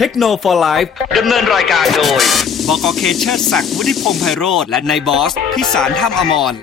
เทคโนโลยีไลฟ์ดำเนินรายการโดย บกเคเชอร์ศักดิ์วุฒิพงษ์ไพโรธและนายบอส พิสารท่ามอมร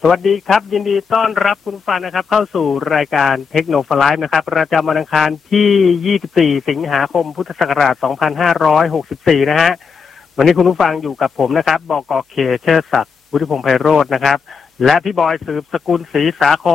สวัสดีครับ ยินดีต้อนรับคุณผู้ฟังนะครับ เข้าสู่รายการเทคโนโลยีนะครับ ประจำวันอังคารที่ 24 สิงหาคม พุทธศักราช 2564 นะฮะ วันนี้คุณผู้ฟังอยู่กับผมนะครับ บกเคเชอร์ศักดิ์วุฒิพงษ์ไพโรธนะครับ และพี่บอยสืบสกุลศรีสาค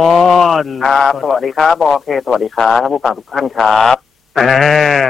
รครับสวัสดีครับบอเค สวัสดีครับท่านผู้ฟังทุกท่านครับอ่า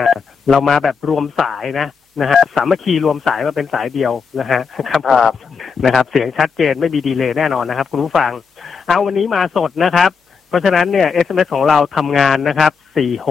เรามาแบบรวมสายนะนะฮะสามัคคีรวมสายมาเป็นสายเดียวนะฮะครับผมครับนะครับ เสียงชัดเจนไม่มีดีเลย์แน่นอนนะครับ คุณผู้ฟัง เอาวันนี้มาสดนะครับ เพราะฉะนั้นเนี่ย SMS ของเราทำงานนะครับ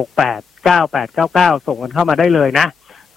468 9899 ส่งกันเข้ามาได้เลยนะ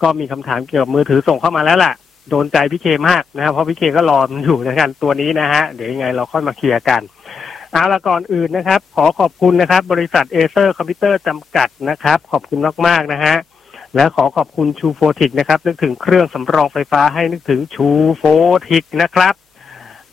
ก็มีคำถามเกี่ยวกับมือถือส่งเข้ามาแล้วล่ะ โดนใจพี่เคมากนะครับเพราะพี่เคก็รอมันอยู่นการตัวนี้นะฮะเดี๋ยวยังไงเราค่อยมาเคลียร์กันเอาละก่อนอื่นนะครับ ขอขอบคุณนะครับ บริษัท Acer คอมพิวเตอร์จำกัดนะครับ ขอบคุณมากๆนะฮะและขอขอบคุณ Chuphotic นะครับ นึกถึงเครื่องสำรองไฟฟ้าให้นึกถึง Chuphotic นะครับ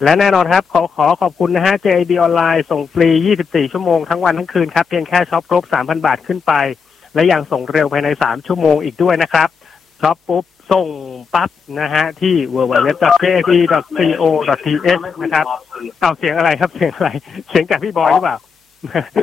และแน่นอนครับ ขอขอขอบคุณนะฮะ JIB ออนไลน์ส่งฟรี 24 ชั่วโมงทั้งวันทั้งคืนครับ เพียงแค่ช็อปครบ 3,000 บาทขึ้นไป และยังส่งเร็วภายใน 3 ชั่วโมงอีกด้วยนะครับช็อปปุ๊บ ส่งปั๊บนะฮะ ที่ www.jib.co.th นะครับ เอาเสียงอะไรครับเสียงอะไร เสียงจากพี่บอยหรือเปล่า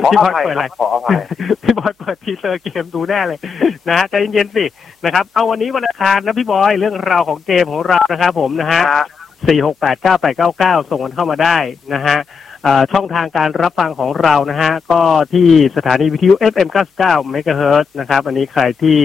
ขอพี่อบอยภัยเปิดอะไรขออภัยพี่บอยเปิด teaser เกมดูแน่เลยนะฮะใจเย็นๆสินะครับ เอาวันนี้วันอังคารนะพี่บอยเรื่องราวของเกมของเรานะครับผมนะฮะครับสี่หกแปดเก้าแปดเก้าเก้าส่งกันเข้ามาได้นะฮะเอ่อช่องทางการรับฟังของเรานะฮะ ก็ที่สถานีวิทยุ FM 99 MHz นะครับ อันนี้ใครที่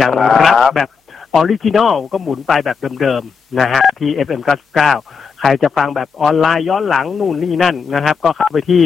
ยังรับแบบ original ก็หมุนไปแบบเดิมๆนะฮะที่ FM 99ใครจะฟังแบบออนไลน์ย้อนหลังนู่นนี่นั่นนะครับ ก็เข้าไปที่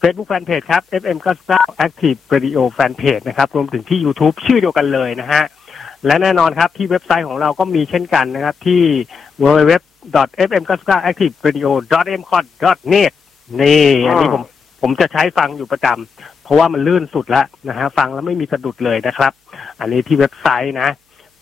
Facebook Fanpage ครับ FM 99 Active Radio Fanpage นะครับ รวมถึงที่ YouTube ชื่อเดียวกันเลยนะฮะ และแน่นอนครับที่เว็บไซต์ของเราก็มีเช่นกันนะครับ ที่ www.fm99activeradio.mcot.net นี่อันนี้ผมผมจะใช้ฟังอยู่ประจำเพราะว่ามันลื่นสุดแล้วนะฮะ ฟังแล้วไม่มีสะดุดเลยนะครับ อันนี้ที่เว็บไซต์นะ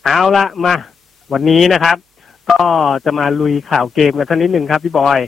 เอาละมา วันนี้นะครับ ก็จะมาลุยข่าวเกมกันสักนิดหนึ่งครับพี่บอย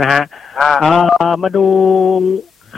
นะฮะอ่าเอ่อมาดู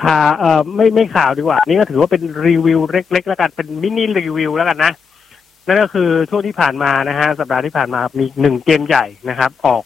ข่าวเอ่อไม่ไม่ข่าวดีกว่า นี่ก็ถือว่าเป็นรีวิวเล็กๆแล้วกันเป็นมินิรีวิวแล้วกันนะนั่นก็คือช่วงที่ผ่านมานะฮะสัปดาห์ที่ผ่านมามีหนึ่งเกมใหญ่นะครับ ออก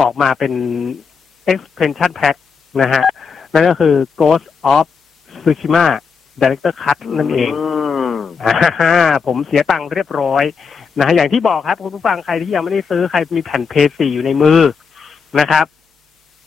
ออกมาเป็น expansion pack นะฮะนั่นก็คือ Ghost of Tsushima Director Cut นั่นเองอืมอ่าฮ่าผมเสียตังค์เรียบร้อย นะฮะอย่างที่บอกครับคุณผู้ฟังใครที่ยังไม่ได้ซื้อใครมีแผ่นเพย์สี่อยู่ในมือนะครับ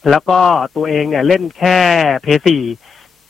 แล้วก็ตัวเองเนี่ยเล่นแค่เพย์สี่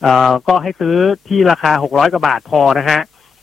เอ่อก็ให้ซื้อที่ราคาหกร้อยกว่าบาทพอนะฮะ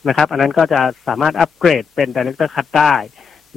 นะครับ อันนั้นก็จะสามารถอัปเกรดเป็น Director Cut ได้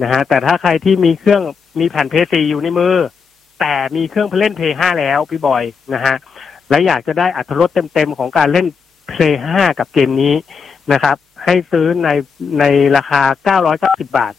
นะฮะแต่ถ้าใครที่มีเครื่องมีแผ่นเพย์สี่อยู่ในมือ แต่มีเครื่องเล่นเพย์ห้าแล้วพี่บอยนะฮะและอยากจะได้อรรถรสเต็มๆของการเล่นเพลย์ห้ากับเกมนี้นะครับ ให้ซื้อในในราคา 990 บาท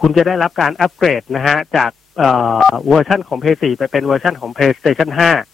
คุณจะได้รับการอัปเกรดนะฮะ จากเอ่อเวอร์ชันของ p 4ไปเป็นเวอร์ชันของ PlayStation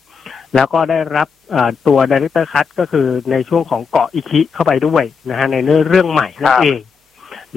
5 แล้วก็ได้รับเอ่อตัว Director Cut ก็คือในช่วงของเกาะอิคิเข้าไปด้วยนะฮะ ในเนื้อเรื่องใหม่นั่นเอง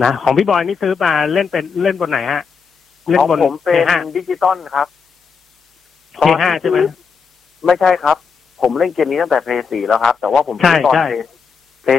นะของพี่บอยนี่ซื้อมาเล่นเป็นเล่นบนไหนฮะ เล่นของบนผมเป็น P5 ดิจิตอลครับ P5 ใช่ไหมไม่ใช่ครับ ผมเล่นเกมนี้ตั้งแต่เพย์สี่แล้วครับ แต่ว่าผมซื้อตอนใช่เพย์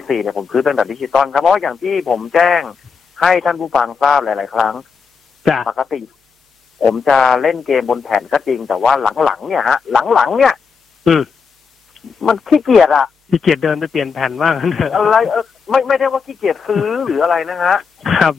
สี่เนี่ยผมซื้อเป็นแบบดิจิตอลครับเพราะว่าอย่างที่ผมแจ้งให้ท่านผู้ฟังทราบหลาย ๆ ครั้งจ้ะปกติ ผมจะเล่นเกมบนแผ่นก็จริง แต่ว่าหลัง ๆ เนี่ยฮะ หลัง ๆ เนี่ย อืมมันขี้เกียจอะพี่เกียรติเดินไปเปลี่ยนแผ่นว่างนเถอะอะไรเออไม่ไม่ได้ว่าขี้เกียจซื้อหรืออะไรนะฮะ ครับ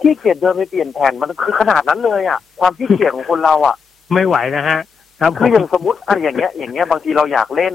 ขี้เกียจเดินไปเปลี่ยนแผ่นมันคือขนาดนั้นเลยอะ ความขี้เกียจของคนเราอะ ไม่ไหวนะฮะ ครับผคือมอย่างสมมติอะไรอย่างเงี้ย อย่างเงี้ยบางทีเราอยากเล่น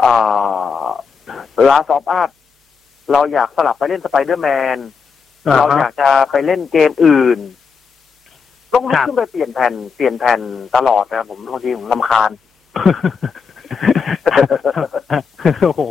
เอ่อลาซอฟอาร์ เราอยากสลับไปเล่นสไปเดอร์แมนอ่าเราอฮะยากจะไปเล่นเกมอื่นต้องลุคกรับขึ้นไปเปลี่ยนแผ่นเปลี่ยนแผ่นตลอดนะผมบางทีผมลำคาญโอ้โห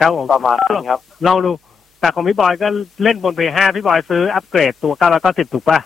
ครับผมประมาณนี้ครับลองดูแต่ของพี่บอยก็เล่นบนเพย์ห้าพี่บอยซื้ออัปเกรดตัว990ถูกป่ะ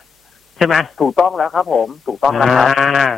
ใช่ไหมถูกต้องแล้วครับผมถูกต้องแล้วครับอ่า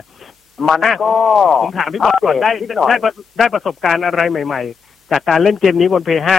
มันก็ผมถามพี่บอยก่อนได้ปเดตนิหน่อยได้ประได้ประสบการณ์อะไรใหม่ ๆ จากการเล่นเกมนี้บนเพย์ห้า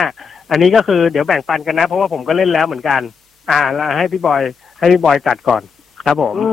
อันนี้ก็คือเดี๋ยวแบ่งปันกันนะ เพราะว่าผมก็เล่นแล้วเหมือนกัน อ่าแล้วให้พี่บอยให้พี่บอยจัดก่อนครับผมอื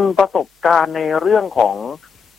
มประสบการณ์ในเรื่องของ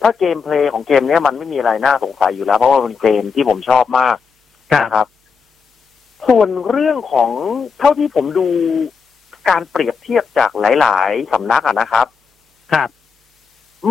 ถ้าเกมเพลย์ของเกมเนี้ยมันไม่มีอะไรน่าสงสัยอยู่แล้ว เพราะว่าเป็นเกมที่ผมชอบมากครับนะครับ ส่วนเรื่องของเท่าที่ผมดูการเปรียบเทียบจากหลาย ๆ สำนักอะนะครับ ครับ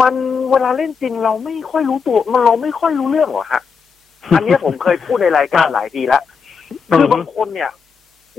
มันเวลาเล่นจริงเราไม่ค่อยรู้ตัว มันเราไม่ค่อยรู้เรื่องหรอกฮะ อันเนี้ยผมเคยพูดในรายการหลายทีแล้ว คือบางคนเนี่ย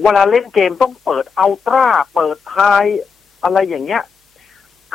เวลาเล่นเกมต้องเปิดอัลตร้าเปิดไฮอะไรอย่างเงี้ย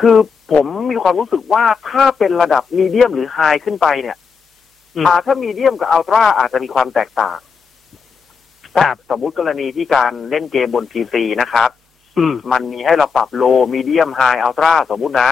คือผมมีความรู้สึกว่าถ้าเป็นระดับมีเดียมหรือไฮขึ้นไปเนี่ยอืมอ่าถ้ามีเดียมกับอัลตร้าอาจจะมีความแตกต่างครับสมมุติกรณีที่การเล่นเกมบน PC นะครับอืมมันมีให้เราปรับโลมีเดียมไฮอัลตร้าสมมุตินะ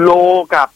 โลกับ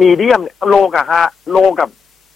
มีเดียมโลกับฮะ โลกับ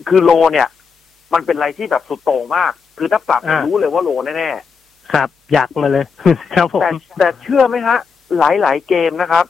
คือโลเนี่ย มันเป็นอะไรที่แบบสุดโต่งมาก คือถ้าปรับอ่ารู้เลยว่า low แน่ครับ หยาบมาเลยครับผๆแต่มแต่เชื่อไหมฮะ หลายๆเกมนะครับ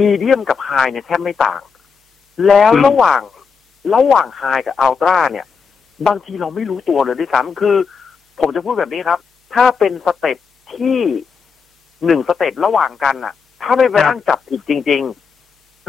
medium กับ high เนี่ยแทบไม่ต่าง แล้วระหว่างระหว่าง high กับ ultra เนี่ย บางทีเราไม่รู้ตัวเลยด้วยซ้ำคือ ผมจะพูดแบบนี้ครับ ถ้าเป็นสเต็ปที่หนึ่งสเต็ประหว่างกันอะถ้าไม่ไปครับนั่งจับผิดจริง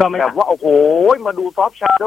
ก็ไม่ๆแบบว่า โอ้โห มาดู soft shadow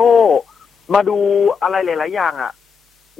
มาดูอะไรหลาย ๆ อย่างอะ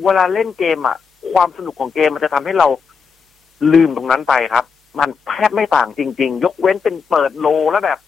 เวลาเล่นเกมอะความสนุกของเกมมันจะทำให้เราลืมตรงนั้นไปครับ มันแทบไม่ต่างจริง ๆ ยกเว้นเป็นเปิดโลแล้วแบบ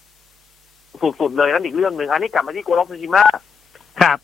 สุดๆเลยนั่นอีกเรื่องหนึ่งอันนี้กลับมาที่โกลอฟซูชิมะครับ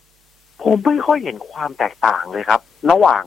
ผมไม่ค่อยเห็นความแตกต่างเลยครับ ระหว่าง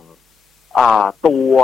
อ่าตัว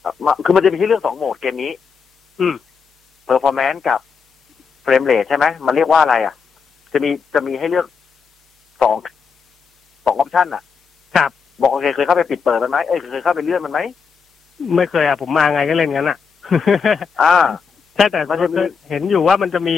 เอ่อมาคือมันจะมีที่เลือกสองโหมดเกมนี้ อืม performance กับ frame rate ใช่ไหมมันเรียกว่าอะไรอะ จะมีจะมีให้เลือกสองสอง option อะครั บบอกโอเคเคยเข้าไปปิดเปิดมันไหมเอ้ยเคยเข้าไปเลื่อนมันไหมไม่เคยอะผมมาไงก็เล่นงั้นอะอ่าใช่แต่มันจะมีเห็นอยู่ว่ามันจะมี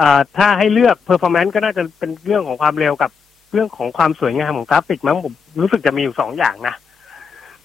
อ่าถ้าให้เลือก performance ก็น่าจะเป็นเรื่องของความเร็วกับเรื่องของความสวยงามของกราฟิกมั้งผมรู้สึกจะมีอยู่สองอย่างนะ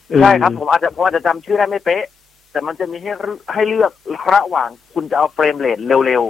เออใช่ครับผมอาจจะผมอาจจะจำชื่อได้ไม่เป๊ะ แต่มันจะมีให้เลือกให้เลือกระหว่างคุณจะเอา frame rate เร็ว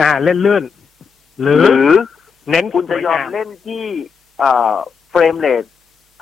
อ่าเล่นลื่นหๆรือหรือ เน้นคุณจะยอมสวงาเล่นที่เอ่อ frame rate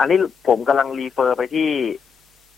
อันนี้ผมกำลัง refer ไปที่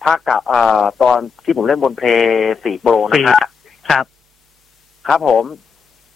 ภาคกับเอ่อตอนที่ผมเล่นบนเพลย์สี่ Pro นะฮะครับ ครับผม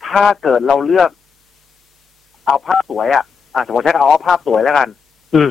ถ้าเกิดเราเลือก เอาภาพสวยอะอะสมมติใช้คำว่าภาพสวยแล้วกัน อืม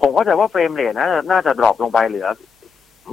ผมเข้าใจว่า frame rate นะน่าจะ drop ลงไปเหลือ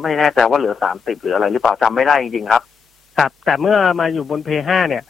ไม่แน่ใจว่าเหลือสามสิบหรืออะไรหรือเปล่าจำไม่ได้จริงๆครับ ครับ แต่เมื่อมาอยู่บน p 5เนี่ย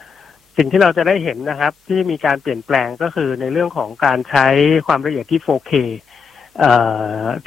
สิ่งที่เราจะได้เห็นนะครับ ที่มีการเปลี่ยนแปลงก็คือในเรื่องของการใช้ความละเอียดที่ 4K เอ่อ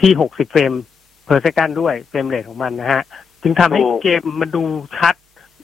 ที่ 60 frame per second ด้วย frame rate ของมันนะฮะ จึงทำให้โอ้เกมมันดูชัด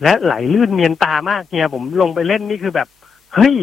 และไหลลื่นเนียนตามากเฮียผมลงไปเล่นนี่คือแบบ เฮ้ย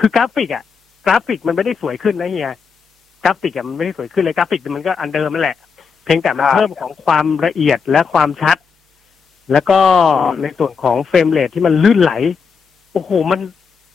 คือกราฟิกอะกราฟิกมันไม่ได้สวยขึ้นนะเฮียกราฟิกอะมันไม่ได้สวยขึ้นเลยกราฟิกมันก็อันเดิมนั่นแหละ เพียงแต่มันครับเพิ่มของความละเอียดและความชัด แล้วก็อืมในส่วนของ frame rate ที่มันลื่นไหล โอ้โห มัน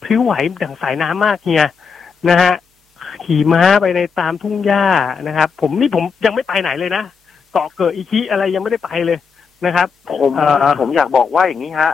พลิ้วไหวดังสายน้ำมากเฮียนะฮะ ขี่ม้าไปในตามทุ่งหญ้านะครับ ผมนี่ผมยังไม่ไปไหนเลยนะเกาะเกิดอิคิอะไรยังไม่ได้ไปเลยนะครับ ผมเอ่อผมอยากบอกว่าอย่างนี้ฮะ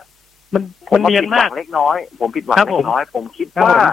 มันมันเนียนมาก ผมผมผิดหวังเล็กน้อย ผมผิดหวังครับเล็กน้อย ผมคิดครับว่าผม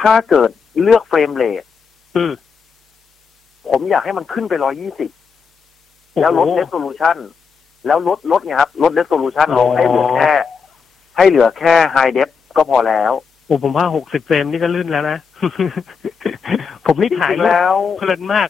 ถ้าเกิดเลือก frame rate อืมผมอยากให้มันขึ้นไปร้อยยี่สิบโอ้โหแล้วลด resolution แล้วลดลดไงครับลด resolution ลงอ๋อให้เหลือแค่ ให้เหลือแค่ high-def ก็พอแล้วโอ้ผมว่าหกสิบ frame นี่ก็ลื่นแล้วนะ จริงๆแล้วผมนี่ถ่ายรูปเพลินมาก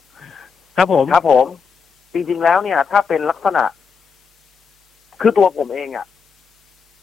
ครับผมครับผม จริง ๆ แล้วเนี่ย ถ้าเป็นลักษณะ คือตัวผมเองอะ่ะ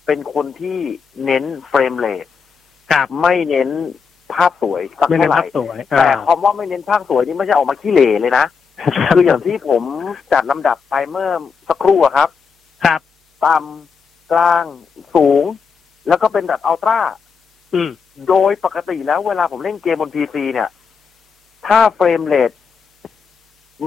เป็นคนที่เน้นเฟรมเรทครับไม่เน้นภาพสวยสักไม่เน้เท่านไหภาร่พสวยแต่อ่าคำว่าไม่เน้นภาพสวยนี่ไม่ใช่ออกมาขี้เหร่เลยนะคืออย่างที่ผมจัดลำดับไปเมื่อสักครู่อะครับ ครับต่ำกลางสูง แล้วก็เป็นแบบอัลตร้าอืม โดยปกติแล้วเวลาผมเล่นเกมบนพีซีเนี่ย ถ้า frame rate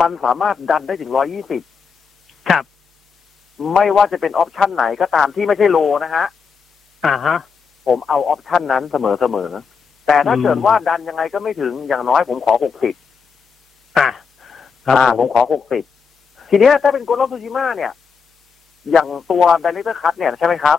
มันสามารถดันได้ถึง120ครับ ไม่ว่าจะเป็น option ไหนก็ตามที่ไม่ใช่ low นะฮะ อ่าฮะ ผมเอา option นั้นเสมอเสมอ แต่ถ้าอืมเกิดว่าดันยังไงก็ไม่ถึงอย่างน้อยผมขอ60อ่าครับอ่าผผมมขอ60ทีเนี้ยถ้าเป็น Ghost of Tsushima เนี่ย อย่างตัวด i เ e อร์คัตเนี่ยใช่ไหมครับ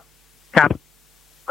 ครับ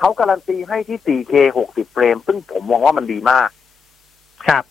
เขาการันตีให้ที่ 4K 60 เฟรม ซึ่งผมมองว่ามันดีมาก ครับ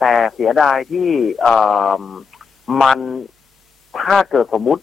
แต่เสียดายที่เอ่อมันถ้าเกิดสมมุติ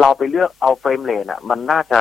เราไปเลือกเอาเฟรมเรทอะ มันน่าจะ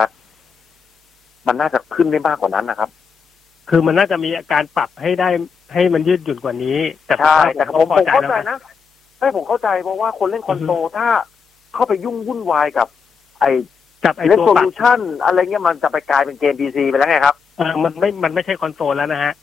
มันน่าจะขึ้นได้มากกว่านั้นนะครับ คือมันน่าจะมีการปรับให้ได้ให้มันยืดหยุ่นกว่านี้ แต่ผมใช่ว่าแต่ผผมก็พอผมเข้าใจแล้วนะผให้ผมเข้าใจเพราะว่าคนเล่นคอนโซลถ้าเข้าไปยุ่งวุ่นวายกับ ไอ้ กับไอ้เล่นตัวโซปัดลูชันอะไรเงี้ยมันจะไปกลายเป็นเกม PC ไปแล้วไงครับเออมันไม่มันไม่ใชคอนโซลแล้วนะฮะ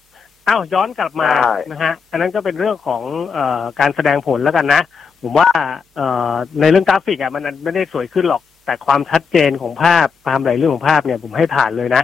อ้าวย้อนกลับมาใช่นะฮะ อันนั้นก็เป็นเรื่องของเอ่อการแสดงผลแล้วกันนะ ผมว่าเอ่อในเรื่องกราฟิกอะมันไม่ได้สวยขึ้นหรอก แต่ความชัดเจนของภาพความหลายเรื่องของภาพเนี่ยผมให้ผ่านเลยนะ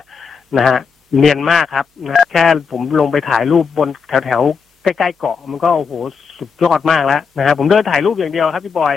นะฮะเนียนมากครับนะแค่ผมลงไปถ่ายรูปบนแถวแถวๆใกล้ๆเกาะมันก็โอ้โหสุดยอดมากแล้วนะฮะผมเดินถ่ายรูปอย่างเดียวครับพี่บอย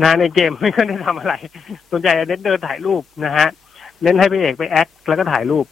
นะในเกมไม่ค่อยได้ทำอะไร ส่วนใหญ่เน้นเดินถ่ายรูปนะฮะ เน้นให้พระเอกไปแอคแล้วก็ถ่ายรูป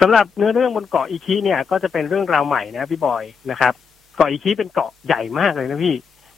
สำหรับเนื้อเรื่องบนเกาะอีคิเนี่ย ก็จะเป็นเรื่องราวใหม่นะพี่บอยนะครับ เกาะอีคิเป็นเกาะใหญ่มากเลยนะพี่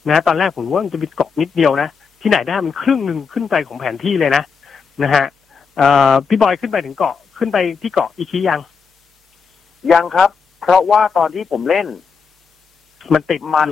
นะ ตอนแรกผมว่ามันจะเป็นเกาะนิดเดียวนะ ที่ไหนได้มันครึ่งหนึ่งขึ้นไปของแผนที่เลยนะนะฮะเอ่อพี่บอยขึ้นไปถึงเกาะขึ้นไปที่เกาะอีคิยัง ยังครับ เพราะว่าตอนที่ผมเล่น มันติดมัน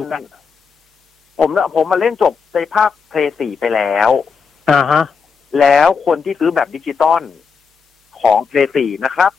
อยู่กันผมผมมาเล่นจบในภาค Play สี่ไปแล้วอ่าฮะ แล้วคนที่ซื้อแบบดิจิตอลของ Play สี่นะครับ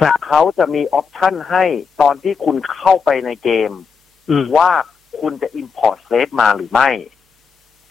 ครับเขาจะมี option ให้ตอนที่คุณเข้าไปในเกมอืมว่าคุณจะ Import Save มาหรือไม่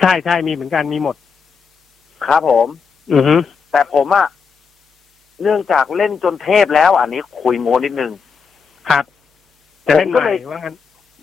ใช่ใช่มีเหมือนกันมีหมด ครับผม อือฮึแต่ผมอะเนื่องจากเล่นจนเทพแล้ว อันนี้คุยโม้นิดนึง ครับ จะเล่นผมก็ใหม่เลยว่างั้น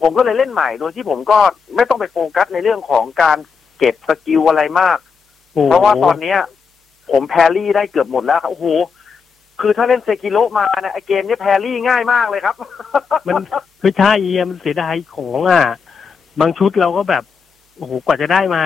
ผมก็เลยเล่นใหม่โดยที่ผมก็ไม่ต้องไปโฟกัสในเรื่องของการเก็บ skill อะไรมากโอ้เพราะว่าตอนเนี้ย ผม parry ได้เกือบหมดแล้วครับโอ้โหคือถ้าเล่น Sekiro มาเนี่ยไอเกมเนี้ย parry ง่ายมากเลยครับ มันคือใช่เอียมันเสียดายของอะ บางชุดเราก็แบบโอ้โหกว่าจะได้มา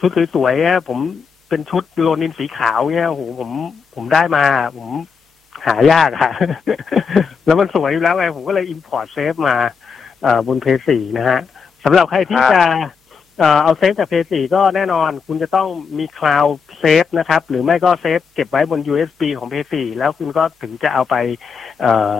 ชุดสวยๆอะผมเป็นชุดโรนินสีขาวเนี่ยโอ้โหผมผมได้มา ผมหายากอะแล้วมันสวยอยู่แล้วไงผมก็เลยอิ p พอร์ตเซฟมาเอ่อ บน Play สี่นะฮะสำหรับใครที่ครับจะเอ่อเอา save จาก Play สี่ก็แน่นอนคุณจะต้องมี cloud save นะครับ หรือไม่ก็ save เก็บไว้บน USB ของ Play สี่แล้วคุณก็ถึงจะเอาไปเอ่อ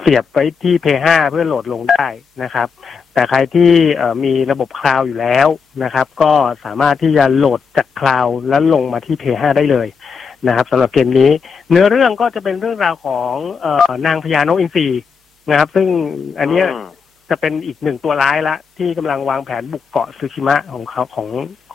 เสียบไปที่ P5 เพื่อโหลดลงได้นะครับ แต่ใครที่เอ่อมีระบบ cloud อยู่แล้วนะครับ ก็สามารถที่จะโหลดจากคลาวด์แล้วลงมาที่ P5 ได้เลยนะครับสำหรับเกมนี้ เนื้อเรื่องก็จะเป็นเรื่องราวของเออนางพญานกอินทรีนะครับ ซึ่งอันเนี้ยม จะเป็นอีกหนึ่งตัวร้ายละ ที่กำลังวางแผนบุกเกาะซูชิมะของเขาของ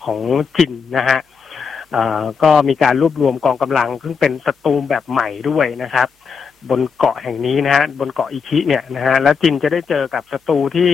ของจินนะฮะก็มีการรวบรวมกองกำลัง ซึ่งเป็นศัตรูแบบใหม่ด้วยนะครับ บนเกาะแห่งนี้นะฮะบนเกาะอิชิเนี่ยนะฮะแล้วจินจะได้เจอกับศัตรูที่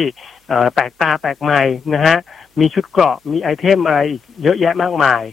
แปลกตาแปลกใหม่นะฮะมีชุดเกราะมีไอเทมอะไรอีกเยอะแยะมากมาย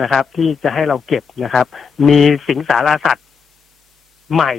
นะครับ ที่จะให้เราเก็บนะครับ มีสิงสาราสัตว์ใหม่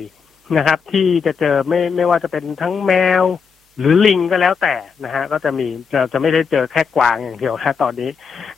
นะครับ ที่จะเจอไม่ไม่ว่าจะเป็นทั้งแมว หรือลิงก็แล้วแต่นะฮะก็จะมีจะจะไม่ได้เจอแค่กวางอย่างเดียวนะตอนนี้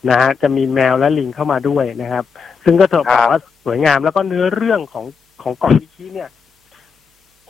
นะฮะจะมีแมวและลิงเข้ามาด้วยนะครับ ซึ่งก็เถอะบอกว่าสวยงามแล้วก็เนื้อเรื่องของของเกาะอิชิเนี่ย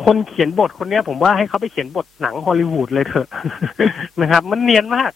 คนเขียนบทคนเนี้ย ผมว่าให้เขาไปเขียนบทหนังฮอลลีวูดเลยเถอะนะครับ มันเนียนมาก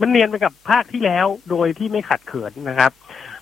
มันเนียนไปกับภาคที่แล้ว โดยที่ไม่ขัดเขินนะครับเอ่อ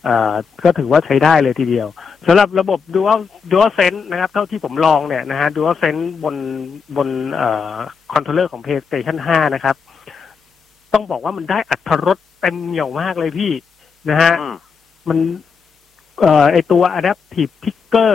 ก็ถือว่าใช้ได้เลยทีเดียวสำหรับระบบ Dual Dual Sense นะครับ เท่าที่ผมลองเนี่ยนะฮะ Dual Sense บนบนเอ่อ controller ของ PlayStation 5 นะครับ ต้องบอกว่ามันได้อรรถรสเต็มเหนียวมากเลยพี่นะฮะอืมมันเอ่อไอตัว adaptive trigger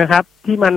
นะครับ ที่มัน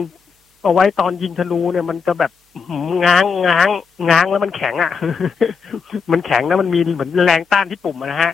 เอาไว้ตอนยิงธนูเนี่ยมันจะแบบอื้อหือง้างง้างง้างแล้วมันแข็งอะ มันแข็งนะมันมีเหมือนแรงต้านที่ปุ่มอะนะฮะ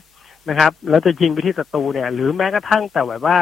นะครับ แล้วจะยิงไปที่ศัตรูเนี่ย หรือแม้กระทั่งแต่แบบว่า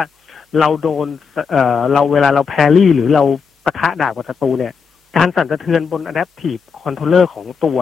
เราโดนเอ่อเราเวลาเราแพรี่ หรือเราปะทะดาบกับศัตรูเนี่ย การสั่นสะเทือนบน adaptive controller ของตัว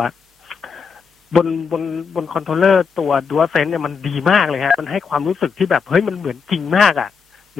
บนบนบน controller ตัว Dual Sense เนี่ยมันดีมากเลยฮะมันให้ความรู้สึกที่แบบเฮ้ยมันเหมือนจริงมากอะ่ะ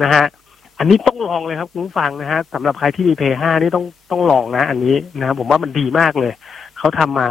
นะฮะอันนี้ต้องลองเลยครับคุณผู้ฟังนะฮะสำหรับใครที่มี Play 5นี่ต้องต้องลองนะ อันนี้นะครับผมว่ามันดีมากเลย เขาทำมา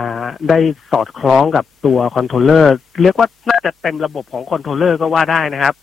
ได้สอดคล้องกับตัว controller เรียกว่าน่าจะเต็มระบบของ controller ก็ว่าได้นะครับ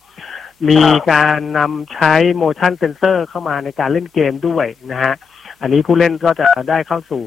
มีการนำใช้ motion sensor เข้ามาในการเล่นเกมด้วยนะฮะ อันนี้ผู้เล่นก็จะได้เข้าสู่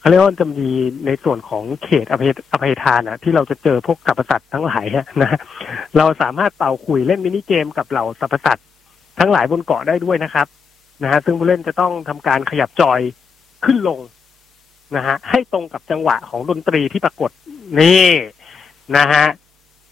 เขาเรียกว่าจะมีในส่วนของเขตอภัยอภัยทานอะที่เราจะเจอพวกสรรพสัตว์ทั้งหลายนะเราสามารถเป่าคุยเล่นมินิเกมกับเหล่าสรรพสัตว์ทั้งหลายบนเกาะได้ด้วยนะครับนะฮะซึ่งผู้เล่นจะต้องทำการขยับจอยขึ้นลง นะฮะให้ตรงกับจังหวะของดนตรีที่ปรากฏนี่นะฮะ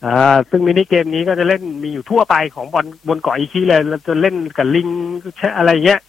อ่าซึ่งมินิเกมนี้ก็จะเล่นมีอยู่ทั่วไปของบนบนเกาะอีคีเลยเราจะเล่นกับลิงใช่อะไรเงี้ย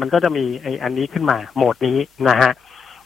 มันก็จะมีไออันนี้ขึ้นมาโหมดนี้นะฮะ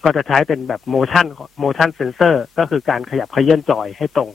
ก็จะใช้เป็นแบบ motion motion sensor ก็คือการขยับเขยื่อนจอยให้ตรง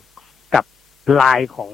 ลายของ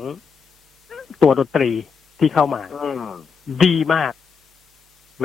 ตัวดนตรีที่เข้ามาอืมดีมาก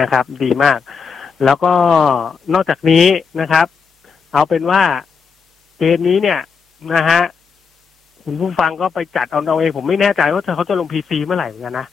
นะครับ ดีมาก แล้วก็นอกจากนี้นะครับ เอาเป็นว่าเกมนี้เนี่ยนะฮะคุณผู้ฟังก็ไปจัดเอาเอาเอง ผมไม่แน่ใจว่าเขาจะลงพีซีเมื่อไหร่เหมือนกันนะ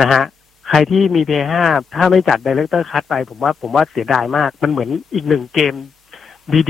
นะฮะใครที่มี P5 ถ้าไม่จัด Director Cut ไป ผมว่าผมว่าเสียดายมาก มันเหมือนอีกหนึ่งเกม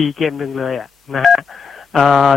ดีๆ เกมหนึ่งเลยอะนะฮะเอ่อ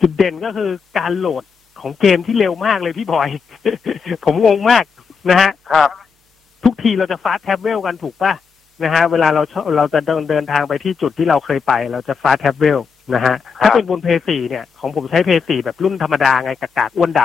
จุดเด่นก็คือการโหลดของเกมที่เร็วมากเลยพี่บอย ผมงงมากนะฮะครับ ทุกทีเราจะฟาสต์แท็บเวลกันถูกป่ะ นะฮะเวลาเราชอบเราจะเดินเดินทางไปที่จุดที่เราเคยไป เราจะฟาสต์แท็บเวลนะฮะครับถ้าเป็นบนเพย์สี่เนี่ย ของผมใช้เพย์สี่แบบรุ่นธรรมดาไงกากาดอ้วนด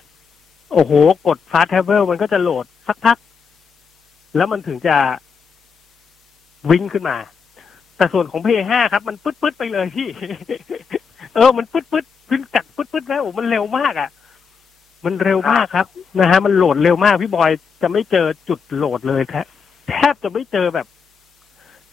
ำโอ้โห กดฟาสต์แท็บเวลมันก็จะโหลดสักพัก แล้วมันถึงจะวิ่งขึ้นมา แต่ส่วนของเพย์ห้าครับ มันปึ๊ดปึ๊ดๆไปเลยพี่ เออ มันปึ๊ดปึ๊ดๆขึ้นจัดปึ๊ดปึ๊ดๆแล้วโอ้มันเร็วมากอะมันเร็วมากครับนะฮะมันโหลดเร็วมากพี่บอยจะไม่เจอจุดโหลดเลยแทบ แทบจะไม่เจอแบบ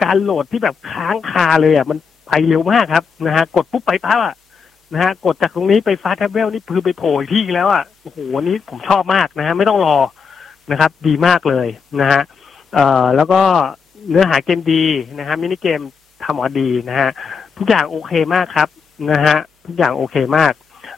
การโหลดที่แบบค้างคาเลยอะมันไปเร็วมากครับนะฮะกดปุ๊บไปปั๊บอะนะฮะกดจากตรงนี้ไปฟาสแท็บเวลนี่คือไปโผล่ที่แล้วอะโอ้โหอันนี้ผมชอบมากนะฮะไม่ต้องรอนะครับ ดีมากเลยนะฮะเอ่อแล้วก็เนื้อหาเกมดีนะฮะมินิเกมทำออกดีนะฮะทุกอย่างโอเคมากครับนะฮะทุกอย่างโอเคมาก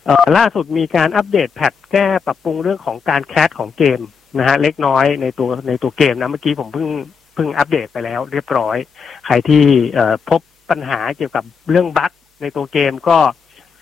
เอ่อล่าสุดมีการอัปเดตแพทแก้ปรับปรุงเรื่องของการแคสของเกม นะฮะเล็กน้อยในตัวในตัวเกมนะเมื่อกี้ผมเพิ่งเพิ่งอัปเดตไปแล้ว เรียบร้อย ใครที่เอ่อพบปัญหาเกี่ยวกับเรื่องบั๊กในตัวเกมก็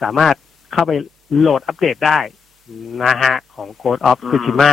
สามารถเข้าไปโหลดอัปเดตได้นะฮะของ Code of อืม Tsushima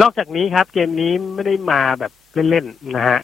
นอกจากนี้ครับ เกมนี้ไม่ได้มาแบบเล่นๆนะฮะ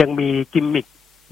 ยังมีกิมมิค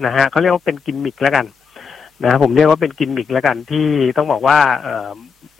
นะฮะเขาเรียกว่าเป็นกิมมิคแล้วกันนะผมเรียกว่าเป็นกิมมิคแล้วกันที่ต้องบอกว่าเอ่อ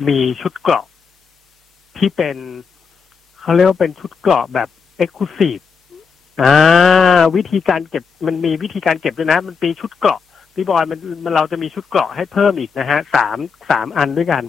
มีชุดเกราะที่เป็น เขาเรียกว่าเป็นชุดเกราะแบบเอ็กซ์คลูซีฟอ่า วิธีการเก็บมันมีวิธีการเก็บด้วยนะ มันมีชุดเกราะพี่บอยมันมันเราจะมีชุดเกราะให้เพิ่มอีกนะฮะสามสามอันด้วยกัน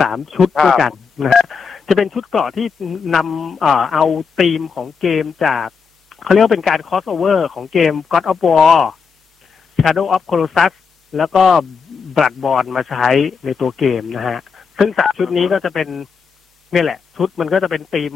สามชุดด้วยกันนะฮะจะเป็นชุดเกราะที่นำเอ่อเอาธีมของเกมจากเขาเรียกว่าเป็นการ cross over ของเกม God of War Shadow of Colossus แล้วก็บลัดบอลมาใช้ในตัวเกมนะฮะ ซึ่งสามชุดนี้ก็จะเป็นเนี่ยแหละ ชุดมันก็จะเป็นธีม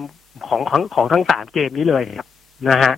ของของของทั้งสามเกมนี้เลยครับนะฮะ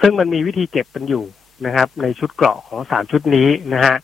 ซึ่งมันมีวิธีเก็บกันอยู่นะครับ ในชุดเกราะของสามชุดนี้นะฮะ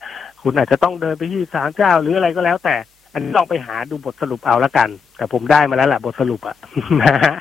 คุณอาจจะต้องเดินไปที่ศาลเจ้าหรืออะไรก็แล้วแต่ อันนี้ลองไปหาดูบทสรุปเอาละกัน แต่ผมได้มาแล้วแหละบทสรุปอะนะฮะ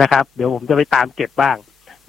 นะครับ เดี๋ยวผมจะไปตามเก็บบ้าง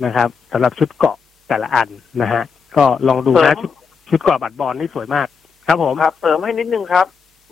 นะครับสำหรับชุดเกราะแต่ละอันนะฮะก็ลองดูเสรินะมชุดชุดเกราะบัตรบอลนี่สวยมาก ครับผมครับเสริมให้นิดนึงครับ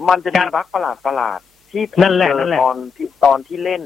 มันจะคมีรับบั๊กประหลาดประหลาดๆที่ผมนั่นแหละเจนั่อนแหละตอนที่ตอนที่เล่น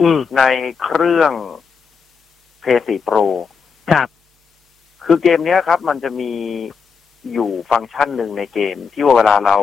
อืมในเครื่องเพย์สี่โปรครับ คือเกมเนี้ยครับ มันจะมีอยู่ฟังก์ชันหนึ่งในเกม ที่ว่าเวลาเรา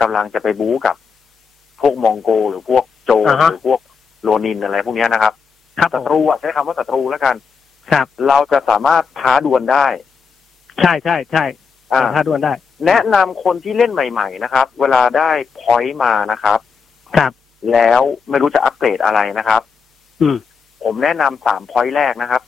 กำลังจะไปบู๊กับ พวกมองโก หรือพวกโจรอ่าฮะ หรือพวกโรนินอะไรพวกเนี้ยนะครับครับผศัมตรูอะใช้คำว่าศัตรูแล้วกัน ครับ เราจะสามารถท้าดวลได้ ใช่ใช่ใช่อ่า ถ้าดวลได้ แนะนำคนที่เล่นใหม่ ๆ นะครับ เวลาได้ point มานะครับ ครับ แล้วไม่รู้จะอัปเกรดอะไรนะครับ อืมผมแนะนำสาม point แรกนะครับ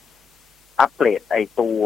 อัปเกรดไอตัว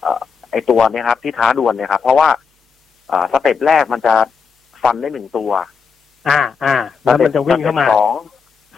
เอ่อไอตัวเนี้ยครับ ที่ท้าดวลเนี่ยครับ เพราะว่าเอ่อ step แรกมันจะฟันได้หนึ่งตัว อ่า อ่า แล้วมันจะวิ่งเข้ามา step สอง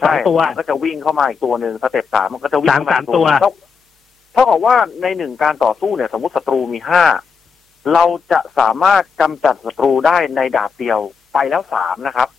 สองตัวมันก็จะวิ่งเข้ามาอีกตัวหนึ่ง step สามมันก็จะวิ่งเข้ามาสามอีกตัวหนึ่งเท่าเท่ากับว่าในหนึ่งการต่อสู้เนี่ย สมมติศัตรูมีห้าเราจะสามารถกำจัดศัตรูได้ในดาบเดียวไปแล้วสามนะครับ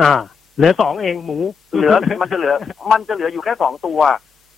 อ่า เหลือสองเองหมู เหลือมันจะเหลือ มันจะเหลืออยู่แค่สองตัว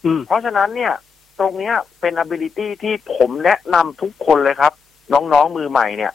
อืม เพราะฉะนั้นเนี่ย ตรงเนี้ยเป็น ability ที่ผมแนะนำทุกคนเลยครับ น้องๆมือใหม่เนี่ย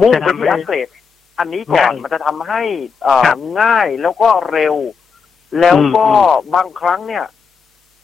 มุ่งไปที่อัปเกรดอันนี้ก่อนมันจะทำให้เอ่อง่ายแล้วก็เร็ว แล้วก็บางครั้งเนี่ย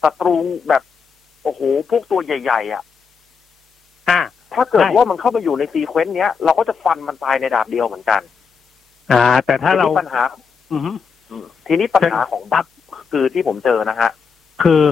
ศัตรูแบบโอ้โห พวกตัวใหญ่ ๆ อะอ่าถ้าเกิดใช่ว่ามันเข้าไปอยู่ในซีเควนต์เนี้ย เราก็จะฟันมันตายในดาบเดียวเหมือนกัน อ่า แต่ถ้าเราทีนี้ปัญหา อืมอืมทีนี้ปัญหาของบัคคือที่ผมเจอนะฮะ คือ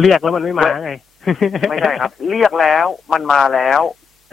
เรียกแล้วมันไม่มาไง ไม่ใช่ครับ เรียกแล้วมันมาแล้ว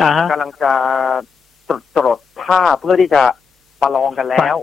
อ่าฮะกำลังจะตรวจตรวจท่าเพื่อที่จะประลองกันแล้ว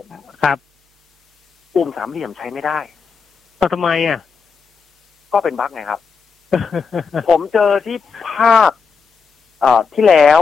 ครับปุ่มสามเหลี่ยมใช้ไม่ได้เอาทำไมอะ ก็เป็นบั๊กไงครับ ผมเจอที่ภาคเอ่อที่แล้ว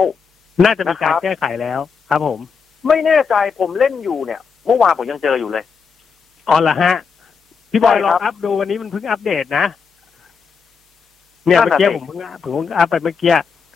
น่าจะมีการนะครับแก้ไขแล้ว ครับผม ไม่แน่ใจผมเล่นอยู่เนี่ยเมื่อวานผมยังเจออยู่เลยอ๋อเหรอฮะ พี่บอยใช่ลคอรังบอัพดูวันนี้มันเพิ่งอัปเดตนะ เนี่ยนั่เมื่อนน่ะกี้สิผมเพิ่งผมเพิ่งอัพไปเมื่อกี้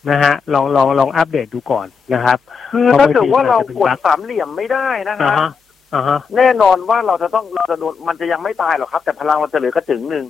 นะฮะลองลองลองอัปเดตดูก่อนนะครับคือเพราะถ้าบางทีเกิดว่าเรามันอาจจะเป็นกดบั๊กสามเหลี่ยมไม่ได้นะอ่าฮะฮะอ่าฮะแน่นอนว่าเราจะต้องเราจะโดนมันจะยังไม่ตายหรอกครับ แต่พลังเราจะเหลือกระจึงหนึ่ง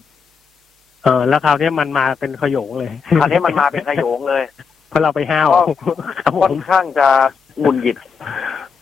เออแล้วคราวนี้มันมาเป็นขโยงเลยคราวนี้มันมาเป็นขโยงเลยเพราะเราไปห้าวก็ครับผค่อมนข้างจะ หงุนหงิด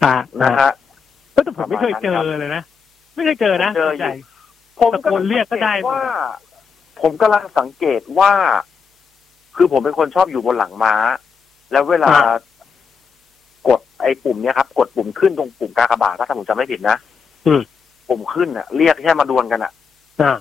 อ่านะฮะก็แต่ผมไม่เคยเจอเลยนะ ไม่เคยเจอนะเจออยู่ใหญ่ผมตะโกนเรียกก็ได้หมดว่า ผมกำลังสังเกตว่า คือผมเป็นคนชอบอยู่บนหลังม้า แล้วเวลาอ่ากดไอ้ปุ่มเนี้ยครับ กดปุ่มขึ้นตรงปุ่มกากบาทถ้าผมจำไม่ผิดนะอืมปุ่มขึ้นอะ เรียกแค่มาดวลกันอะอ่า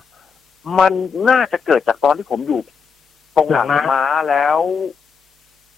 มันน่าจะเกิดจากตอนที่ผมอยู่ตรงหลังหลังม้าม้าแล้ว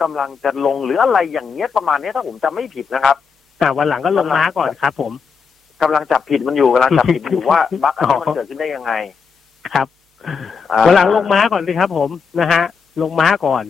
กำลังจะลงหรืออะไรอย่างเงี้ยประมาณเนี้ยถ้าผมจำไม่ผิดนะครับอ่าวันหลังก็ลงม้าก่อนครับ ผมกำลังจับผิดมันอยู่กำลังจับผิดมันอยู่ว่าบั๊กอันนี้มันอ๋อเกิดขึ้นได้ยังไง ครับอ่าวันหลังลงม้าก่อนสิครับ ผมนะฮะ ลงม้าก่อน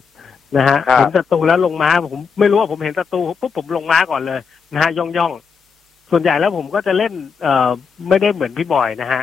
นะฮะครับเห็นศัตรูแล้วลงม้าผมไม่รู้ว่าผมเห็นศัตรูปุ๊บผมลงม้าก่อนเลยนะฮะย่องย่องๆส่วนใหญ่แล้วผมก็จะเล่น เอ่อไม่ได้เหมือนพี่บอยนะฮะ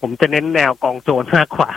ผมจะเน้นแนวกองโจรมากกว่า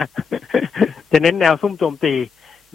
จะเน้นแนวซุ่มโจมตี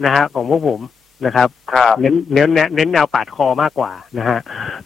นะฮะของพวกผม นะครับครับเน้นเน้นเน้นเน้นแนวปาดคอมากกว่านะฮะ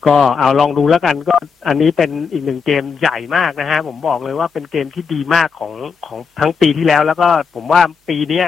ก็เอาลองดูแล้วกันก็อันนี้เป็นอีกหนึ่งเกมใหญ่มากนะฮะผมบอกเลยว่าเป็นเกมที่ดีมากของของทั้งปีที่แล้ว แล้วก็ผมว่าปีเนี้ย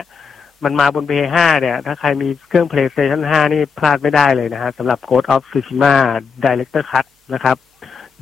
มันมาบน PS5 เนี่ย ถ้าใครมีเครื่อง PlayStation 5 นี่พลาดไม่ได้เลยนะฮะสำหรับ Ghost of Tsushima Director Cut นะครับ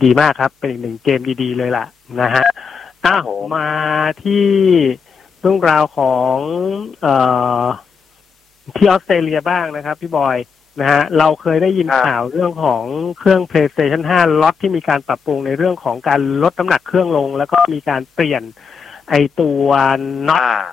ดีมากครับ เป็นอีกหนึ่งเกมดีๆเลยล่ะนะฮะอ้าวครับผมมาที่เรื่องราวของ เอ่อ ที่ออสเตรเลียบ้างนะครับ พี่บอยนะฮะเราเคยได้ยินครับข่าวเรื่องของเครื่อง PlayStation 5ล็อตที่มีการปรับปรุงในเรื่องของการลดน้ำหนักเครื่องลง แล้วก็มีการเปลี่ยนไอตัวน็อตอ่า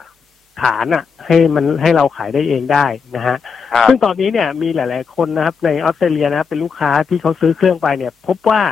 ฐานอะให้มันให้เราขายได้เองได้นะฮะครับซึ่งตอนนี้เนี่ยมีหลาย ๆ คนนะครับ ในออสเตรเลียนะครับเป็นลูกค้าที่เขาซื้อเครื่องไปเนี่ย พบว่า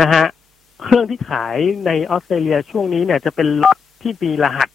นะฮะเครื่องที่ขายในออสเตรเลียช่วงนี้เนี่ยจะเป็นล็อตที่มีรหัส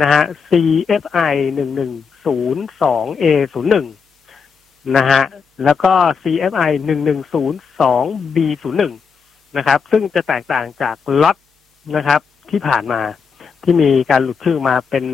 นะฮะ CFI หนึ่งหนึ่ง ศูนย์สอง A ศูนะฮะแล้วก็ CFI หนึ่งหนึ่งศูนย์สอง B ศูนะครับ ซึ่งจะแตกต่างจากล็อตนะครับ ที่ผ่านมาที่มีการหลุดชื่อมาเป็น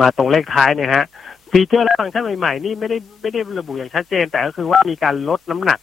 มาตรงเลขท้ายเนี่ยฮะฟีเจอร์และฟังก์ชันใหม่ๆนี่ไม่ได้ไม่ได้ระบุอย่างชัดเจน แต่ก็คือว่ามีการลดน้ำหนัก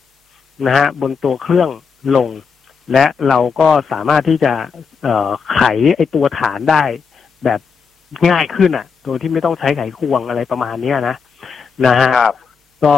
นะฮะบนตัวเครื่องลง และเราก็สามารถที่จะเอไขไอตัวฐานได้แบบง่ายขึ้นอะ โดยที่ไม่ต้องใช้ไขควงอะไรประมาณเนี้ยนะนะฮะครับก็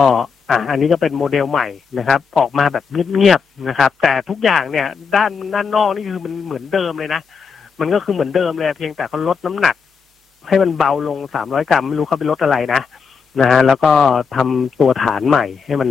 อะอันนี้ก็เป็นโมเดลใหม่นะครับ ออกมาแบบเงียบๆนะครับ แต่ทุกอย่างเนี่ย ด้านด้านนอกนี่คือมันเหมือนเดิมเลยนะมันก็คือเหมือนเดิมเลยเพียงแต่เขาลดน้ำหนัก ให้มันเบาลงสามร้อยกรัมไม่รู้เขาไปลดอะไรนะนะฮะแล้วก็ทำตัวฐานใหม่ให้มัน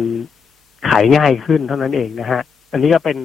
ขายง่ายขึ้นเท่านั้นเองนะฮะ อันนี้ก็เป็น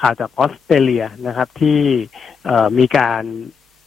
ข่าวจากออสเตรเลียนะครับที่เอ่อมีการ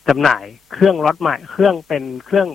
จำหน่ายเครื่องล็อตใหม่ เครื่องเป็นเครื่อง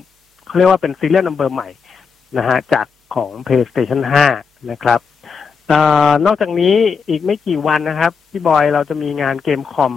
เขาเรียกว่าเป็น serial number ใหม่นะฮะจากของ PlayStation 5 นะครับเอ่อนอกจากนี้อีกไม่กี่วันนะครับพี่บอยเราจะมีงาน Gamescom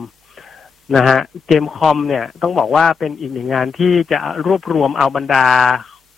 นะฮะ Gamescom เนี่ยต้องบอกว่าเป็นอีกหนึ่งงานที่จะรวบรวมเอาบรรดา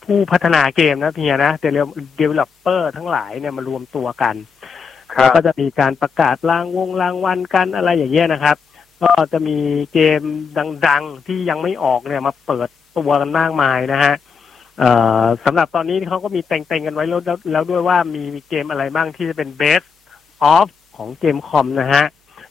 ผู้พัฒนาเกมนะเพียนะ developer ทั้งหลายเนี่ยมารวมตัวกันครัแล้วบก็จะมีการประกาศรางวงรางวัลกันอะไรอย่างเงี้ยนะครับ ก็จะมีเกมดังๆ ที่ยังไม่ออกเนี่ยมาเปิดตัวกันมากมายนะฮะสำหรับตอนนี้เขาก็มีแต่งๆกันไว้แล้วแล้วด้วยว่ามีเกมอะไรบ้างที่จะเป็น best of ของเกมคอมนะฮะ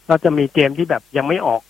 ก็จะมีเกมที่แบบยังไม่ออก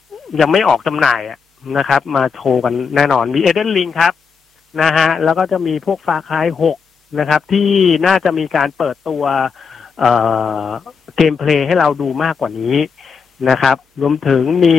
ยังไม่ออกจำหน่ายนะครับ มาโชว์กันแน่นอนมีเอเดนลิงครับนะฮะแล้วก็จะมีพวกฟาคายหกนะครับ ที่น่าจะมีการเปิดตัว gameplay ให้เราดูมากกว่านี้ นะครับ รวมถึงมี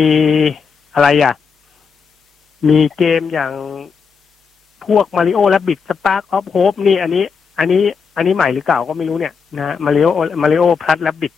อะไรอะ มีเกมอย่างพวกมาริโอและบิดสปาร์ k ออฟโฮปนี่อันนี้ อันนี้ อันนี้ใหม่หรือเก่าก็ไม่รู้เนี่ยนะมาริโอมาริโอพลัสและบิด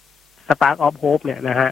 สปาร์ k ออฟโฮปเนี่ยนะฮะ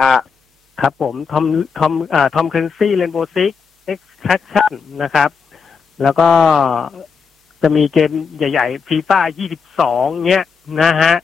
ฮะครับผม Tom Tom อ่า Tom Clancy's Rainbow Sixเอ็กซ์แคชั่นนะครับ แล้วก็จะมีเกมใหญ่ ๆ ฟีฟ่า 22 เนี้ยนะฮะ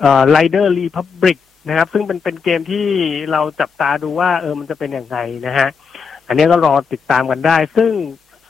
เอ่อไ i เดอร์รีพับริก นะครับ ซึ่งเป็นเป็นเกมที่เราจับตาดูว่า เออมันจะเป็นอย่างไรนะฮะอันนี้ก็รอติดตามกันได้ ซึ่ง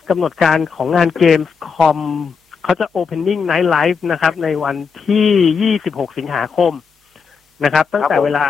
กำหนดการของงาน Gamescom เขาจะ Opening Night Live นะครับ ในวันที่ 26 สิงหาคมนะครับ ตั้งแต่ครับผมเวลา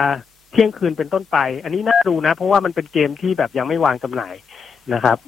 เที่ยงคืนเป็นต้นไป อันนี้น่าดูนะ เพราะว่ามันเป็นเกมที่แบบยังไม่วางจำหน่ายนะครับ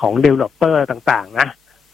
ของ developer ต่างๆ นะ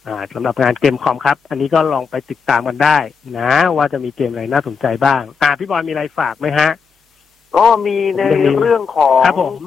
อ่าสำหรับงานเกมคอมครับ อันนี้ก็ลองไปติดตามกันได้ นะ ว่าจะมีเกมอะไรน่าสนใจบ้าง อ่าพี่บอยมีอะไรฝากไหมฮะ ก็มีในผมยังมีเรื่องของครับผม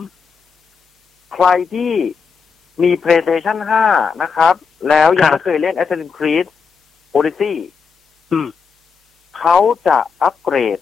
ใครที่มี PlayStation 5 นะครับ แล้วยังครับไม่เคยเล่น Assassin's Creed Odyssey อืมเขาจะอัปเกรด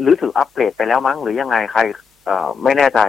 หรือถืออัปเกรดไปแล้วมั้ง หรือยังไงใคร เอ่อ ไม่แน่ใจ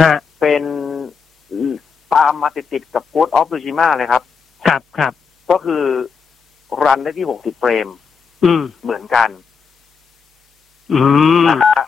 ฮะเป็นตามมาติดๆกับ Ghost of Tsushima เลยครับ ครับครับ ก็คือรันได้ที่ 60 เฟรมอืมเหมือนกันอืมนะฮะฮะ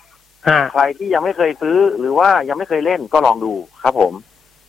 ใครที่ยังไม่เคยซื้อ หรือว่ายังไม่เคยเล่นก็ลองดูครับผม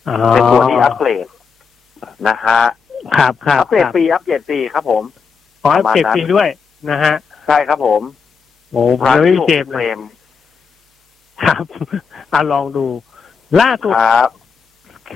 อ๋อเป็นตัวที่อัปเกรดนะฮะครับครับอัปเกรดครับฟรีอัปเกรดฟรีครับผมขออัปเกรดประมาณนั้นฟรีด้วยนะฮะ ใช่ครับผมโอ้ผมยังไม่มีเกมเฟเลรยมครับอะลองดู ล่าสุดครับ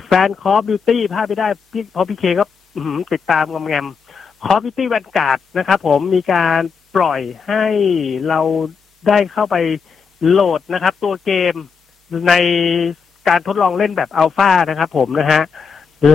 แฟน Call of Duty พลาดไปได้พี่เพราะพี่เคก็อื้อหือติดตามงอมแงม Call of Duty Vanguard นะครับผมมีการปล่อยให้เราได้เข้าไป โหลดนะครับ ตัวเกมในการทดลองเล่นแบบอัลฟานะครับ ผมนะฮะ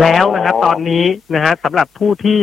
แล้วนะครับ ตอนนี้นะฮะสำหรับผู้ที่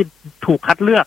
ถูกคัดเลือก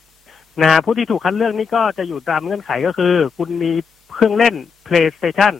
นะฮะผู้ที่ถูกคัดเลือกนี่ก็จะอยู่ตามเงื่อนไขก็คือ คุณมีเครื่องเล่น PlayStation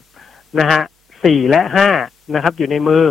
นะฮะสี่และห้านะครับ อยู่ในมือ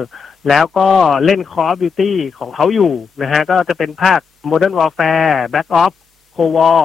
แล้วก็เล่น Call of Duty ของเขาอยู่นะฮะก็จะเป็นภาค Modern Warfare Black Ops Cold War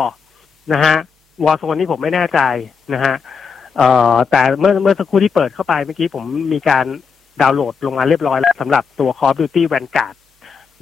นะฮะ Warzone นี่ผมไม่แน่ใจนะฮะ เอ่อแต่เมื่อเมื่อสักครู่ที่เปิดเข้าไปเมื่อกี้ผมมีการดาวน์โหลดลงมาเรียบร้อยแล้วสำหรับตัว Call of Duty Vanguard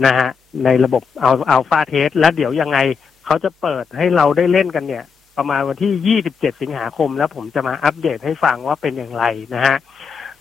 นะฮะ ในระบบเอา Alpha Test แล้วเดี๋ยวยังไงเขาจะเปิดให้เราได้เล่นกันเนี่ย ประมาณวันที่ 27 สิงหาคม แล้วผมจะมาอัปเดตให้ฟังว่าเป็นอย่างไรนะฮะ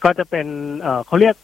ก็จะเป็นเอ่อเขาเรียก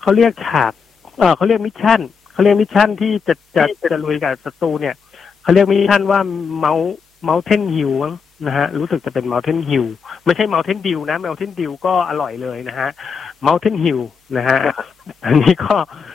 เขาเรียกฉากเออเขาเรียก mission เขาเรียก mission ที่จะจะจะลุยกับศัตรูเนี่ยเขาเรียก mission ว่า Moun- Mountain Hill นะฮะรู้สึกจะเป็น Mountain Hill ไม่ใช่ Mountain Dew นะ Mountain Dew ก็อร่อยเลยนะฮะ Mountain Hill นะฮะอันนี้ก็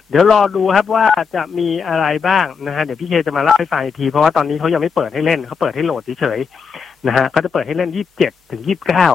เดี๋ยวรอดูครับว่าจะมีอะไรบ้างนะฮะเดี๋ยวพี่เคจะมาเล่าให้ฟังอีกทีเพราะว่าตอนนี้เขายังไม่เปิดให้เล่นเขาเปิดให้โหลดเฉยๆนะฮะเขาจะเปิดให้เล่นยี่สิบเจ็ดถึงยี่สิบเก้า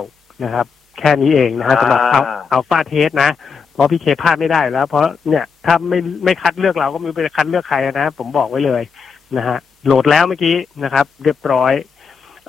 นะครับ แค่นี้เองนะฮะสำหรับเอาอ่า Alpha Test นะเพราะพี่เคพลาดไม่ได้แล้ว เพราะเนี่ยถ้าไม่ไม่คัดเลือกเราก็ไม่รู้ไปคัดเลือกใครนะ ผมบอกไว้เลยนะฮะโหลดแล้วเมื่อกี้นะครับ เรียบร้อยเ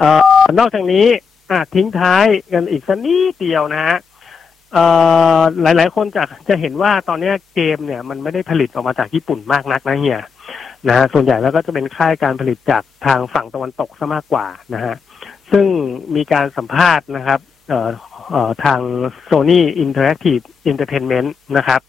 ออนอกจากนี้อะทิ้งท้ายกันอีกสักนิดเดียวนะฮะหลาย ๆ คนจะจะเห็นว่าตอนนี้เกมเนี่ยมันไม่ได้ผลิตออกมาจากญี่ปุ่นมากนักนะเฮียนะฮะส่วนใหญ่แล้วก็จะเป็นค่ายการผลิตจากทางฝั่งตะวันตกซะมากกว่านะฮะซึ่งมีการสัมภาษณ์นะครับเอ่อเอ่อทาง Sony Interactive Entertainment นะครับ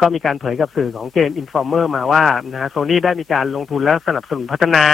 ก็มีการเผยกับสื่อของเกม Informer มาว่านะฮะโซนี่ได้มีการลงทุนและสนับสนุนพัฒนา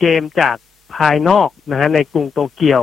เกมจาก ภายนอกนะฮะในกรุงโตเกียว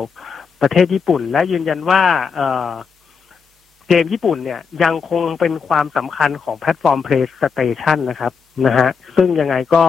ประเทศญี่ปุ่น และยืนยันว่าเออเกมญี่ปุ่นเนี่ยยังคงเป็นความสำคัญของแพลตฟอร์ม PlayStation นะครับนะฮะซึ่งยังไงก็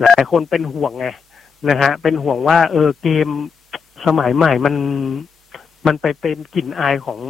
หลายคนเป็นห่วงไงนะฮะเป็นห่วงว่า เออเกมสมัยใหม่มันมันไปเป็นกลิ่นอายของ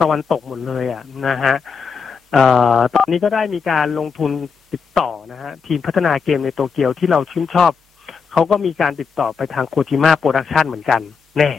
ตะวันตกหมดเลยอะนะฮะออตอนนี้ก็ได้มีการลงทุนติดต่อนะฮะทีมพัฒนาเกมในโตเกียวที่เราชื่นชอบ เขาก็มีการติดต่อไปทางโคจิม a โปรดักชันเหมือนกัน แน่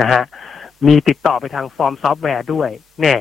นะฮะมีติดต่อไปทาง FromSoftware ด้วย แน่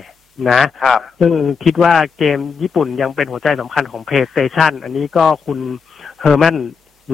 นะครับซึ่งคิดว่าเกมญี่ปุ่นยังเป็นหัวใจสำคัญของ PlayStation อันนี้ก็คุณHermen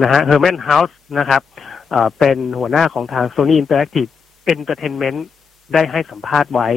นะฮะ Hermen Hulst นะครับเอ่อเป็นหัวหน้าของทาง Sony Interactive Entertainment ได้ให้สัมภาษณ์ไว้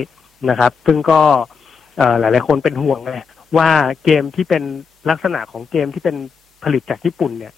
นะครับ ซึ่งก็เอ่อหลาย ๆ คนเป็นห่วงไงว่าเกมที่เป็นลักษณะของเกมที่เป็นผลิตจากญี่ปุ่นเนี่ย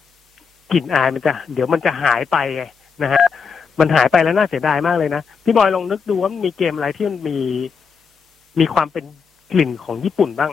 กลิ่นอายมันจะ เดี๋ยวมันจะหายไปไงนะฮะมันหายไปแล้วน่าเสียดายมากเลยนะพี่บอยลองนึกดูว่ามีเกมอะไรที่มันมีมีความเป็นกลิ่นของญี่ปุ่นบ้าง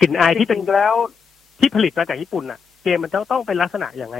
กลิ่นอายที่เป็นจริงๆแล้วที่ผลิตมาจากญี่ปุ่นอะ เกมมันจะต้องเป็นลักษณะอย่างไง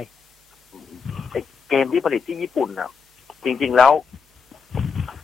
ไอ้เกมที่ผลิตที่ญี่ปุ่นอะ จริง ๆแล้ว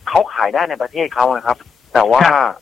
เขาขายได้ในประเทศเขานะครับ แต่ว่าครับ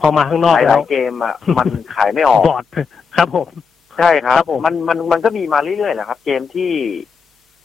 พอมาข้างนอกหแล้ลายวๆเกมอะมันขายไม่ออกบอดครับผม ใช่ครัครับบผมมันมันมันก็มีมาเรื่อยๆแหละครับ เกมที่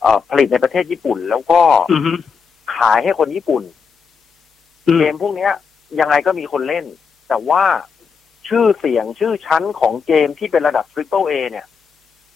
เอ่อผลิตในประเทศญี่ปุ่น แล้วก็อือฮึขายให้คนญี่ปุ่นอืมเกมพวกเนี้ย ยังไงก็มีคนเล่น แต่ว่าชื่อเสียงชื่อชั้นของเกมที่เป็นระดับ Triple A เนี่ย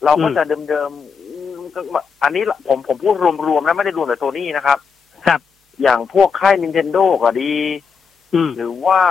เราก็จะเดิมๆอืมก็อันนี้ผมผมพูดรวมๆนะไม่ได้รวมแต่โซนี่นะครับ ครับ อย่างพวกค่าย Nintendo ก็ดีอืมหรือว่า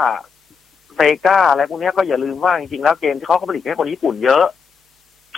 เซกาอะไรพวกเนี้ยก็อย่าลืมว่าจริงๆแล้วเกมที่เขาผลิตให้คนญี่ปุ่นเยอะ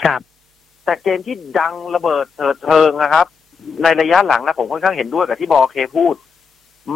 ครับ แต่เกมที่ดังระเบิดเถิดเทิงนะครับ ในระยะหลังนะผมค่อนข้างเห็นด้วยกับที่บอเคพูด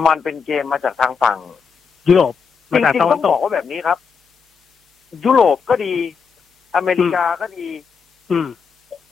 มันเป็นเกมมาจากทางฝั่ง ยุโรปจมาจากริงตะๆวัต้นองตบอกกว่าแบบนี้ครับ ยุโรปก็ดี อเมริกาก็ดี อืม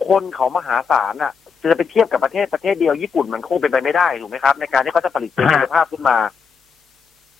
คนเขามหาศาลอะจะไปเทียบกับประเทศประเทศเดียวญี่ปุ่นมันคงเป็นไปไม่ได้ถูกไหมครับ ในการที่เขาจะผลิตเกมฮะคุณภาพขึ้นมา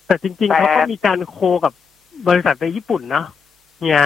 แต่จริงๆแต่เขาก็มีการโคกับบริษัทในญี่ปุ่นเนาะเนี่ย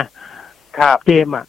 ครับเกมอะ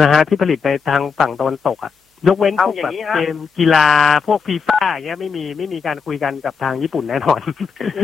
นะฮะที่ผลิตในทางฝั่งตะวันตกอะยกเว้นพเอาวกอย่าแบบงนี้ฮะเกมกีฬาพวกฟีฟ่าอย่างเงี้ยไม่มีไม่มีการคุยกันกับทางญี่ปุ่นแน่นอน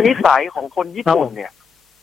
นิสัยของคนญี่ปุ่นเนี่ย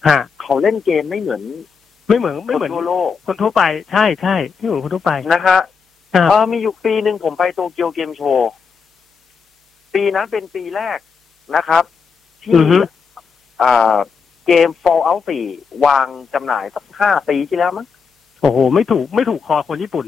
ฮะเขาเล่นเกมไม่เหมือน ไม่เหมือนคไม่เหมือนนทั่วโลกคนทั่วไปใช่ใช่ไม่เหมือนคนทั่วไปนะฮะครับเออมีอยู่ปีหนึ่งผมไปโตเกียวเกมโชว์ ปีนั้นเป็นปีแรกนะครับ ที่อือฮึอ่าเกม Fallout 4 วางจำหน่ายสักห้าปีที่แล้วมั้ง โอ้โห ไม่ถูกไม่ถูกคอคนญี่ปุ่น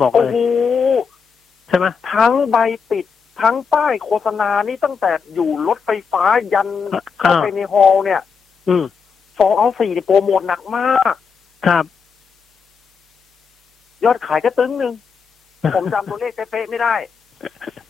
บอกโอ้เลย โหใช่ไหมทั้งใบปิด ทั้งป้ายโฆษณานี่ตั้งแต่อยู่รถไฟฟ้ายันเข้าไปในฮอลล์เนี่ยอืม Fallout 4นี่โปรโมทหนักมาก ครับ ยอดขายก็ตึ้งหนึ่ง ผมจำตัวเลขเป๊ะๆไม่ได้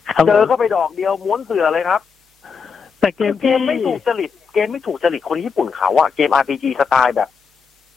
ครับเจอเข้าไปดอกเดียวม้วนเสือเลยครับ แต่เกมเกที่ มไม่ถูกจริต เกมไม่ถูกจริตคนญี่ปุ่นเขาอะเกม RPG สไตล์แบบ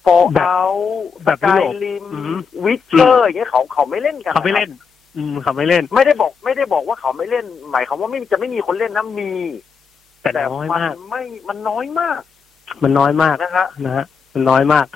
Fallout แบบสกายยุโรปริมอืมวิเชอร์อย่างเงี้ยเขาเขาไม่เล่นกันเขาไม่เล่น อืมเขาไม่เล่น ไม่ได้บอกไม่ได้บอกว่าเขาไม่เล่น หมายความว่าไม่จะไม่มีคนเล่นนะมี แต่แต่น้อยมันมากไม่มันน้อยมาก มันน้อยมากนะฮะนะฮะมันน้อยมาก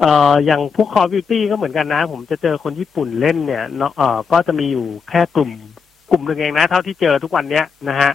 เอ่ออย่างพวก Call of Duty ก็เหมือนกันนะ ผมจะเจอคนญี่ปุ่นเล่นเนี่ยเนาะเอ่อก็จะมีอยู่แค่กลุ่มกลุ่มหนึ่งเองนะ เท่าที่เจอทุกวันเนี้ยนะฮะ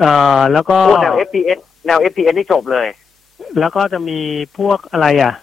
เอ่อแล้วก็พวกแนว FPS แนว FPS นี่จบเลย แล้วก็จะมีพวกอะไรอะ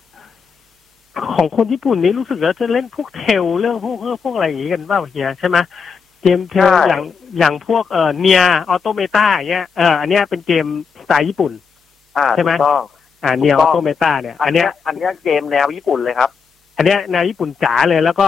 ของคนญี่ปุ่นนี้รู้สึกว่าจะเล่นพวกเทลเรื่องพวกพวกพวกอะไรอย่างงี้กันบ้างเฮียใช่ไหมเกมเทลใช่อย่างอย่างพวกเอ่อเนียออโตเมตาอย่างเงี้ยเอออันเนี้ยเป็นเกมสไตล์ญี่ปุ่นอ่าใช่ไหมถูกต้องอ่าเนียถูอกอต้องโตเมตาเนี่ยอัอันนเนี้เนี้ยยอันเนี้ยเกมแนวญี่ปุ่นเลยครับ อันเนี้ยแนวญี่ปุ่นจ๋าเลยแล้วก็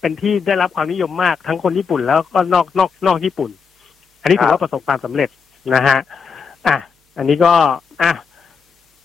เป็นที่ได้รับความนิยมมากทั้งคนญี่ปุ่นแล้วก็นอกนอกนอกญี่ปุ่น อันนี้ถือว่าประสบความสำเร็จนะฮะอะอันนี้ก็อะ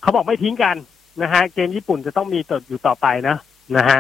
เขาบอกไม่ทิ้งกัน นะฮะเกมญี่ปุ่นจะต้องมีตดอยู่ต่อไปนะนะฮะ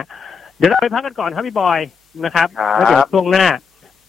เดี๋ยวเราไปพักกันก่อนครับพี่บอยนะครับครับแล้วเดี๋ยวช่วงหน้า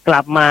กลับมา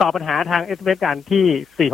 ตอบปัญหาทางเอสเกันที่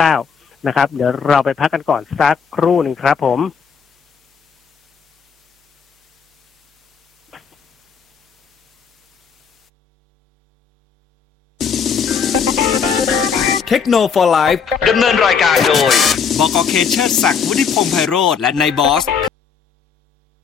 4689899 นะครับ เดี๋ยวเราไปพักกันก่อนสักครู่หนึ่งครับผม เทคโนโลยีดำเนินรายการโดย บกเคเชอร์ศักดิ์วุฒิพงษ์ไพโรธและนายบอส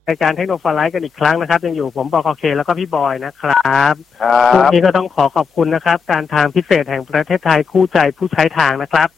รายการเทคโนโลยีกันอีกครั้งนะครับ ยังอยู่ผมบกเคแล้วก็พี่บอยนะครับครับช่วงนี้ก็ต้องขอขอบคุณนะครับ การทางพิเศษแห่งประเทศไทยคู่ใจผู้ใช้ทางนะครับ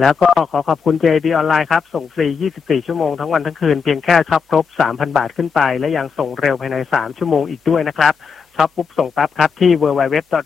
แล้วก็ขอขอบคุณ JIB Online ครับ ส่งฟรี 24 ชั่วโมงทั้งวันทั้งคืน เพียงแค่ช็อปครบ 3,000 บาทขึ้นไป และยังส่งเร็วภายใน 3 ชั่วโมงอีกด้วยนะครับ ช็อปปุ๊บส่งปั๊บครับที่ www.jib.co.th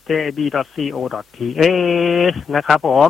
นะครับผม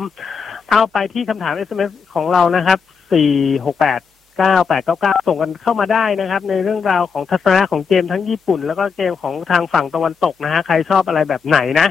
เอาไปที่คำถาม SMS ของเรานะครับ 468 9899 ส่งกันเข้ามาได้นะครับ ในเรื่องราวของทัศนะของเกมทั้งญี่ปุ่น แล้วก็เกมของทางฝั่งตะวันตกนะฮะ ใครชอบอะไรแบบไหนนะ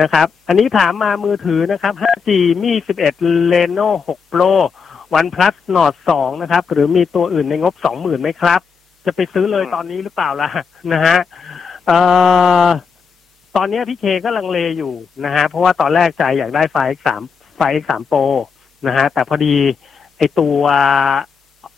นะครับ อันนี้ถามมามือถือนะครับ 5G มี 11 Leno 6 Pro OnePlus Nord 2นะครับ หรือมีตัวอื่นในงบ20,000ไหมครับ จะไปซื้อเลยอืมตอนนี้หรือเปล่าล่ะนะฮะ เอ่อตอนนี้พี่เคก็ลังเลอยู่นะฮะเพราะว่าตอนแรกใจอยากได้ไฟ X3 ไฟ X3 Pro นะฮะแต่พอดีไอตัว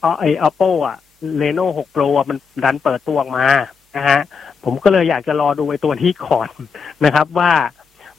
เอไอ Oppo อะ Reno 6 Pro อะมันดันเปิดตัวออกมานะฮะผมก็เลยอยากจะรอดูไอตัวนี้ก่อนนะครับว่า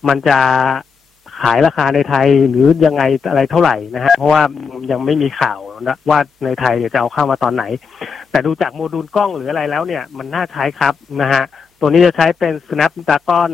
มันจะขายราคาในไทยหรือยังไงอะไรเท่าไหร่นะฮะเพราะว่ายังไม่มีข่าวนะว่าในไทยเนี่ยวจะเอาเข้ามาตอนไหน แต่ดูจากโมดูลกล้องหรืออะไรแล้วเนี่ย มันน่าใช้ครับนะฮะ ตัวนี้จะใช้เป็น Snapdragon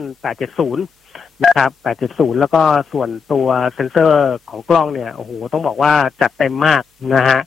870 นะครับ 870 แล้วก็ส่วนตัวเซนเซอร์ของกล้องเนี่ย โอ้โห ต้องบอกว่าจัดเต็มมากนะฮะ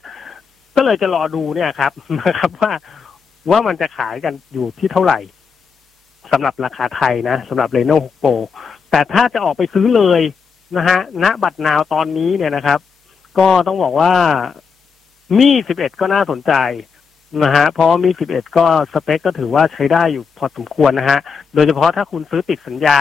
ก็เลยจะรอดูเนี่ยครับนะครับว่าว่ามันจะขายกันอยู่ที่เท่าไหร่สำหรับราคาไทยนะสำหรับ Reno 6 Pro แต่ถ้าจะออกไปซื้อเลยนะฮะ ณ บัตรนาวตอนนี้เนี่ยนะครับ ก็ต้องบอกว่ามี่11ก็น่าสนใจ นะฮะเพราะว่ามี 11 ก็สเปคก็ถือว่าใช้ได้อยู่พอสมควรนะฮะ โดยเฉพาะถ้าคุณซื้อติดสัญญา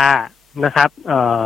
นะครับเอ่อ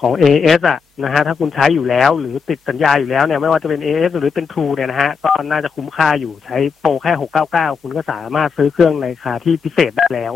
ของ AS อะนะฮะถ้าคุณใช้อยู่แล้วหรือติดสัญญาอยู่แล้วเนี่ยไม่ว่าจะเป็น AS หรือเป็น True เนี่ยนะฮะก็น่าจะคุ้มค่าอยู่ใช้โปรแค่ 699 คุณก็สามารถซื้อเครื่องในราคาที่พิเศษได้แล้ว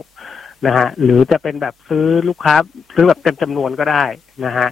นะฮะหรือจะเป็นแบบซื้อลูกค้าซื้อแบบเต็มจำนวนก็ได้นะฮะ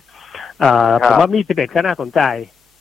เอ่อครับผมว่ามี 11 ก็น่าสนใจ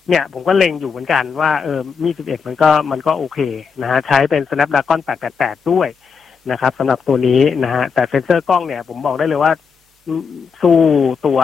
เนี่ยผมก็เล็งอยู่เหมือนกันว่าเออมี11มันก็มันก็โอเคนะฮะใช้เป็น Snapdragon 888ด้วยนะครับสำหรับตัวนี้นะฮะแต่เซนเซอร์กล้องเนี่ย ผมบอกได้เลยว่า สู้ตัว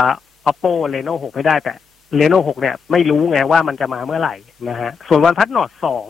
oppo reno 6ไม่ได้แต่ reno 6เนี่ย ไม่รู้ไงว่ามันจะมาเมื่อไหร่นะฮะส่วนวันพัดนอดสอง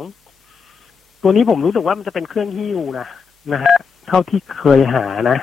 ตัวนี้ผมรู้สึกว่ามันจะเป็นเครื่องฮิ้วนะนะฮะเท่าที่เคยหานะ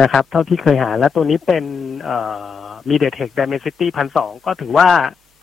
นะครับ เท่าที่เคยหาแล้วตัวนี้เป็นเอ่อ MediaTek Dimensity พันสองก็ถือว่า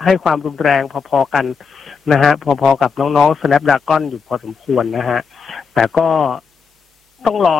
ให้ความรุนแรงพอๆกันนะฮะ พอๆกับน้องๆ Snapdragon อยู่พอสมควรนะฮะ แต่ก็ต้องรอ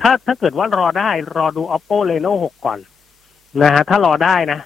ถ้าถ้าเกิดว่ารอได้ รอดู oppo reno 6 ก่อนนะฮะ ถ้ารอได้นะ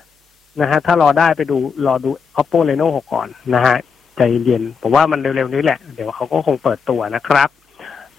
นะฮะ ถ้ารอได้ไปดูรอดู oppo reno 6 ก่อนนะฮะ ใจเย็นผมว่ามันเร็วๆนี้แหละ เดี๋ยวเขาก็คงเปิดตัวนะครับ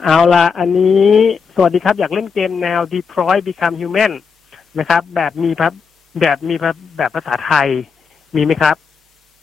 เอาละอันนี้สวัสดีครับอยากเล่นเกมแนว Detroit Become Human นะครับ แบบมีพับแบบมีพับแบบภาษาไทยมีไหมครับ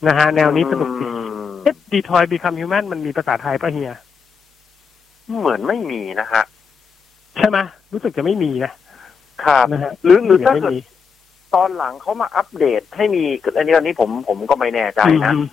นะฮะแนวนี้สนุกดีอืมเอ๊ะ Detroit Become Human มันมีภาษาไทยป่ะเฮีย เหมือนไม่มีนะฮะ ใช่ไหมรู้สึกจะไม่มีนะครับนะฮะหรือหรือถ้าไม่เกิดมีตอนหลังเขามาอัปเดตให้มีอันนี้อันนี้ผมผมก็ไม่แน่ใจนะอืม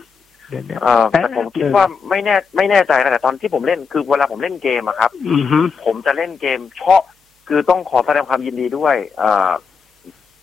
เดี๋ยวเดี๋ยวเออแต่ผมคิดว่าไม่แน่ไม่แน่ใจนะแต่ตอนที่ผมเล่นคือเวลาผมเล่นเกมอะครับอืมฮึผมจะเล่นเกมชอบคือต้องขอแสดงความยินดีด้วยเอ่อ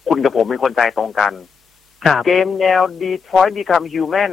คุณกับผมเป็นคนใจตรงกันครับ เกมแนว Detroit Become Human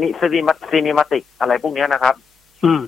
นี่ซีนิมาซีนิมาติกอะไรพวกเนี้ยนะครับ อืม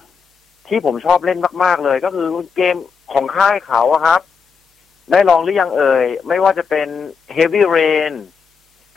ที่ผมชอบเล่นมาก ๆ เลยก็คือเกมของค่ายเขาอะครับ ได้ลองหรือยังเอ่ย ไม่ว่าจะเป็น Heavy Rain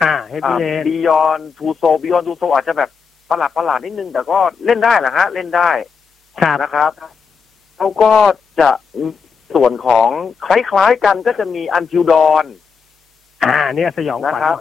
อ่าให้พี่เลน Beyond Two Soul Beyond Two Soul อาจจะแบบประหลาดประหลาดๆนิดนึง แต่ก็เล่นได้แหละฮะ เล่นได้ครับนะครับเขาก็จะมีส่วนของคล้าย ๆ กันก็จะมี Until Dawn อ่า เนี่ยสยองขวัญนะครับ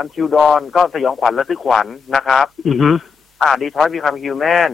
Until Dawn ก็สยองขวัญและทึกขวัญนะครับ อือฮึอ่า Detroit Become Human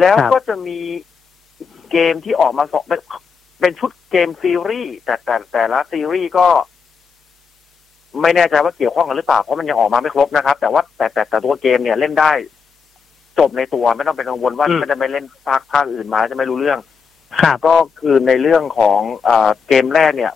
แล้วครับก็จะมีเกมที่ออกมาสองเป็นเป็นชุดเกมซีรีส์แต่แต่แต่ละซีรีส์ก็ ไม่แน่ใจว่าเกี่ยวข้องกันหรือเปล่าเพราะมันยังออกมาไม่ครบนะครับ แต่ว่าแต่แต่แต่ตัวเกมเนี่ยเล่นได้ จบในตัวไม่ต้องเป็นกังวลว่ามันจะไม่เล่นภาคภาคอื่นมาแล้วจะไม่รู้เรื่องครับก็คือในเรื่องของเอ่อเกมแรกเนี่ย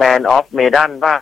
Man of Medan ป่ะ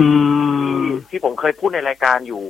อืมที่ที่ผมเคยพูดในรายการอยู่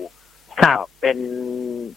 ครับเป็น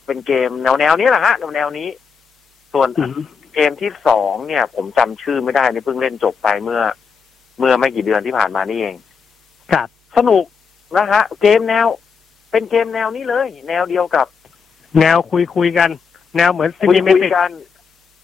เป็นเกมแนวแนวนี้แหละฮะแนวแนวนี้ ส่วนอืมเกมที่สองเนี่ย ผมจำชื่อไม่ได้นี่เพิ่งเล่นจบไปเมื่อ เมื่อไม่กี่เดือนที่ผ่านมานี่เอง ครับ สนุกนะฮะ เกมแนว เป็นเกมแนวนี้เลย แนวเดียวกับ แนวคุยคุยกัน แนวเหมือนซีคุยนิเมคุยติกกัน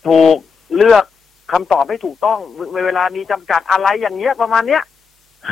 ถูกเลือก คำตอบให้ถูกต้องเวเวลามีจำกัดอะไรอย่างเงี้ยประมาณเนี้ย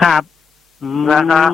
ครับอืมนะฮะ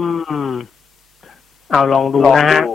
เอาลองดูลองนะฮะดู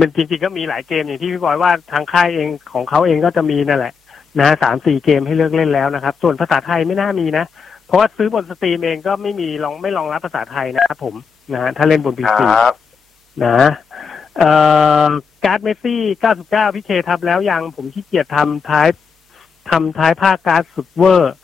มันจริงๆก็มีหลายเกมอย่างที่พี่บอยว่าทางค่ายเองของเขาเองก็จะมีนั่นแหละนะฮะสามสี่เกมให้เลือกเล่นแล้วนะครับ ส่วนภาษาไทยไม่น่ามีนะ เพราะว่าซื้อบน Steam เองก็ไม่มีลองไม่รองรับภาษาไทยนะครับผมนะฮะถ้าเล่นบน PC ครับนะเอ่อการ์ดเมสซี่99พี่เคทำแล้วยังผมขี้เกียจทำท้าย ทำท้ายภาคการ์ดสุดเวอร์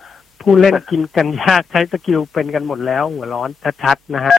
ผู้เล่นกินกันยากใช้ skill เป็นกันหมดแล้ว หัวร้อนชัดๆนะฮะ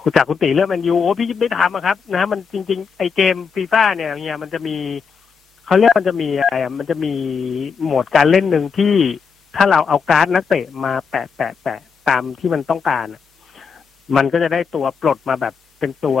คุจากคุณตี๋เลือดแมนยูโอ้พี่ไม่ทำอะครับนะฮะมันจริง ๆ ไอเกมฟีฟ่าเนี่ยเนี่ยมันจะมีเขาเรียกมันจะมีอะไรมันจะมีโหมดการเล่นหนึ่งที่ถ้าเราเอาการ์ดนักเตะมาแปะแปะแปะตามที่มันต้องการ มันก็จะได้ตัวปลดมาแบบเป็นตัว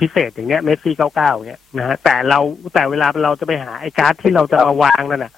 พิเศษอย่างเงี้ยเมสซี่เก้าเก้าเงี้ยนะฮะแต่เราแต่เวลาเราจะไปหาไอการ์ดที่เราจะมาวางนั่นน่ะ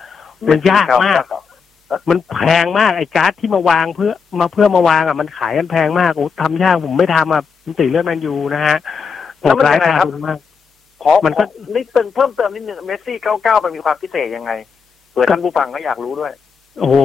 มันยากมาก มันแพงมากไอ้การ์ดที่มาวางเพื่อมาเพื่อมาวางอะมันขายกันแพงมากโอ้ทำยากผมไม่ทำอะผมตี๋เลือดแมนยูนะฮะโหแล้วดมันร้ายยังไงทาครับรุณมากขอมันก็ขอนิดเติมเพิ่มเติมนิดนึงเมสซี่99มันมีความพิเศษยังไงเผื่อท่านผู้ฟังก็อยากรู้ด้วย โอ้โห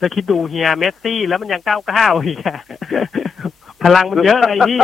จะคิดดูเฮียเมสซี่ แล้วมันยังเก้าเก้าอีกอะพลังมันเยอะไงพี่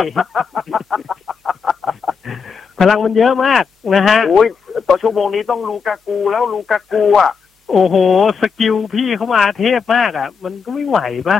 พลังมันเยอะมากนะฮะโอ้ยต่อชั่วโมงนี้ต้องลูกากูแล้วลูกากูอะ โอ้โห skill พี่เขามาเทพมากอะ มันก็ไม่ไหวป่ะ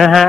นะฮะ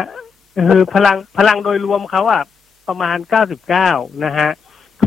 คือพลังพลังโดยรวมเขาอะ ประมาณเก้าสิบเก้านะฮะ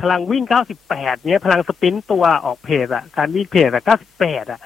พลังวิ่งเก้าสิบแปดเนี้ย พลัง sprint ตัวออก pace อะ การวิ่ง pace อะเก้าสิบแปดอะ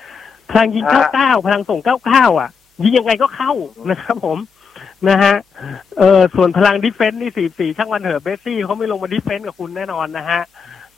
พลังยิงเก้าฮะเก้าพลังส่งเก้าเก้าอะ ยิงยังไงก็เข้านะครับผมนะฮะ เออส่วนพลัง defense นี่สี่สี่ช่างมันเหอะเมสซี่เขาไม่ลงมา defense กับคุณแน่นอนนะฮะ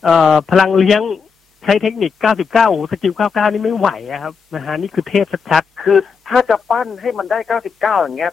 เอ่อพลังเลี้ยงใช้เทคนิค 99 โอ้โห skill 99 นี่ไม่ไหวอะครับนะฮะนี่คือเทพชัดคือถ้าจะปั้นให้มันได้เก้าสิบเก้าอย่างเงี้ย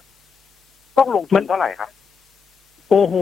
ต้องลงทุนมันเท่าไหร่ครับๆโอ้โห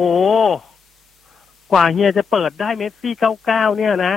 กว่าเฮียจะเปิดได้เมสซี่ 99 เนี่ยนะ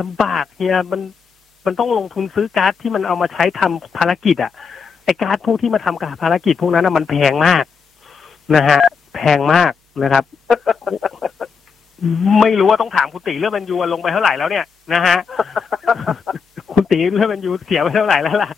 ลำบากเฮียมันมันต้องลงทุนซื้อการ์ดที่มันเอามาใช้ทำภารกิจอะไอการ์ดพวกที่มาทำกับภารกิจพวกนั้นนะมันแพงมากนะฮะ แพงมากนะครับ ไม่รู้ว่าต้องถามคุณตีเรื่องแมนยูลงไปเท่าไหร่แล้วเนี่ยนะฮะคุณตีเรื่องแมนยูเสียไปเท่าไหร่แล้วล่ะ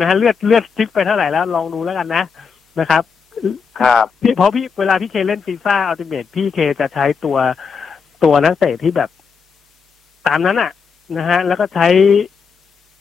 นะฮะเลือดเลือดทิปไปเท่าไหร่แล้วลองดูแล้วกันนะนะครับ ครับพี่เพราะพี่เวลาพี่เคเล่นฟีฟ่าอัลติเมทพี่เคจะใช้ตัวตัวนักเตะที่แบบ ตามนั้นอะ นะฮะ แล้วก็ใช้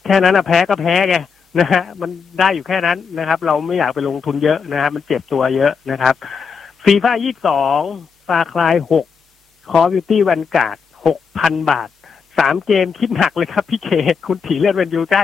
แค่นั้นอะแพ้ก็แพ้ไงนะฮะมันได้อยู่แค่นั้นนะครับ เราไม่อยากไปลงทุนเยอะนะครับมันเจ็บตัวเยอะนะครับฟีฟ่ายี่สองฟาคลายหก คอร์บิวตี้วันการ์ดหกพันบาทสามเกมคิดหนักเลยครับพี่เคคุณถีเลือดเป็นยูใกล้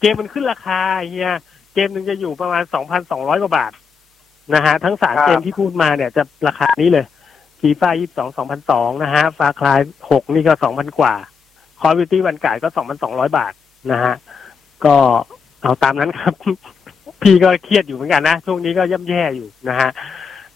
เกมมันขึ้นราคาเฮียเกมหนึ่งจะอยู่ประมาณสองพันสองร้อยกว่าบาทนะฮะทั้งสามครับเกมที่พูดมาเนี่ยจะราคานี้เลยฟีฟ่ายี่สองสองพันสองนะฮะฟาคลายหกนี่ก็สองพันกว่าคอร์บิวตี้วันกายก็สองพันสองร้อยบาทนะฮะก็เอาตามนั้นครับ พี่ก็เครียดอยู่เหมือนกันนะ ช่วงนี้ก็ย่ำแย่อยู่นะฮะ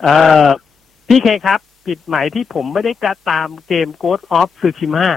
เอ่อพี่เคครับ ผิดหมายที่ผมไม่ได้กระตามเกม Ghost of Tsushima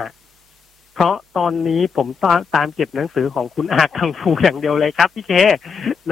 เพราะตอนนี้ผมตามตามเก็บหนังสือของคุณอาคังฟูอย่างเดียวเลยครับ พี่เค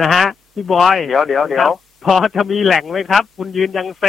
นะฮะ พี่บอย เดี๋ยวเดี๋ยวเดี๋ยวพอจะมีแหล่งไหมครับ คุณยืนยังเซ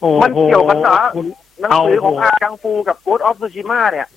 โอ้โหมันเกี่ยวกันเหรอคุณหนังสือของเอาอากังฟูกับ Ghost of Tsushima เนี่ย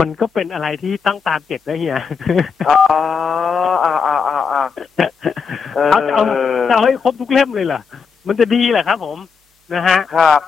มันก็เป็นอะไรที่ตั้งตามเก็บนะเฮียอ๋ออ่าอ่าอ่าอ่าเออเอาเอาจะเอาให้ครบทุกเล่มเลยเหรอมันจะดีเหรอครับผม นะฮะครับ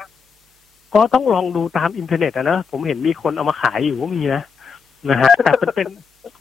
ก็ต้องลองดูตามอินเทอร์เน็ตอะนะผมเห็นมีคนเอามาขายอยู่ก็มีนะนะฮะแต่เป็นเป็น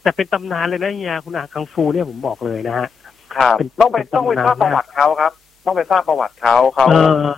แต่เป็นตำนานเลยนะเฮียคุณอาคังฟูเนี่ยผมบอกเลยนะฮะครับเป็นต้องไปเป็นต้องไปตำนานทราบประวัติเขาครับ ต้องไปทราบประวัติเขาเขาเออ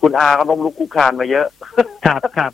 คุณอาเขาล้มลุกคุกคานมาเยอะ ครับครับ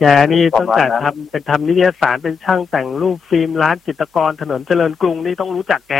แกนี่ประตั้งมาณแต่นั้นทำเป็นทำนิตยสารเป็นช่างแต่งรูปฟิล์มร้านจิตรกรถนนเจริญกรุงนี่ต้องรู้จักแก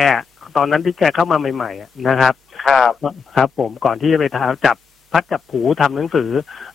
ตอนนั้นที่แกเข้ามาใหม่ๆอะนะครับ ครับ ครับ ผมก่อนที่จะไปทำจับ พัดจับผูทำหนังสือ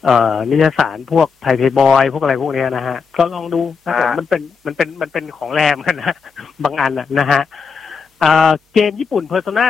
เอ่อนิตยสารพวกไทยเพย์บอยพวกอะไรพวกเนี้ยนะฮะ ก็ลองดูนะผมอ่ามัมันเป็นมันเป็นมันเป็นของแรมกันนะบางอันอะนะฮะเอ่อเกมญี่ปุ่น Persona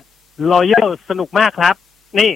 5 Royal สนุกมากครับ นี่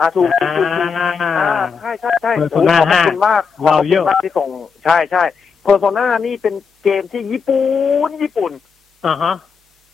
อ่าถูกถูกถูกถูกอ่าอ่าใช่ใช่ใช่ Persona โอ้ขอบคุณมากขอบว้าวคุเยณอะมากที่ส่ง ใช่ใช่เพอร์โซนานี่เป็นเกมที่ญี่ปุ่นญี่ปุ่นอ่าฮะ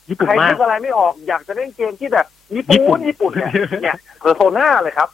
ญี่ปุ่นใครมานึกกอะไรไม่ออกอยากจะเล่นเกมที่แบบญี่ญี่ปุ่ปุ่นน ญี่ปุ่นเนี่ยเนี่ยเพอร์โซนาเลยครับ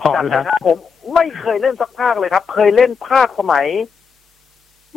หอจัมดเลแล้ยวครับผมไม่เคยเล่นสักภาคเลยครับ เคยเล่นภาคสมัย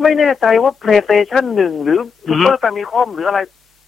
ไม่แน่ใจว่า PlayStation หนึ่งหรือ Super Famicom หรืออะไร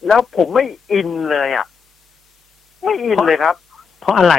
แล้วผมไม่อินเลยอะ ไม่อินเลยครับ เพราะอะไร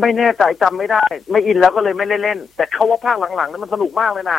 ไม่แน่ใจจำไม่ได้ ไม่อินแล้วก็เลยไม่ได้เล่น แต่เขาว่าภาคหลังๆนั้นมันสนุกมากเลยนะ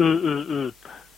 อืมอืมอืม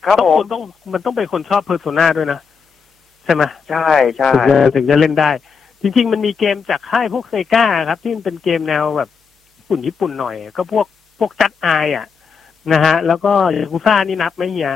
ครับต้องผคมนต้องมันต้องเป็นคนชอบเพอร์โซนาด้วยนะ ใช่ไหมใช่ใช่ถึงจะถึงจะเล่นได้ จริง ๆ มันมีเกมจากค่ายพวกเซกาครับ ที่มันเป็นเกมแนวแบบญี่ปุ่นญี่ปุ่นหน่อย ก็พวกพวกจัดอายอะ นะฮะ แล้วก็ยากุซ่านี่นับไหมเฮีย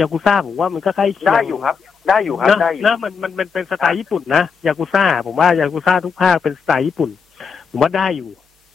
ยากุซ่าผมว่ามันก็ใกล้เคียงได้อยู่ครับ ได้อยู่ครับนะได้อยู่นะมันมันมันเป็นสไตล์ญี่ปุ่นนะยากุซ่าผมว่ายากุซ่าทุกภาคเป็นสไตล์ญี่ปุ่น ผมว่าได้อยู่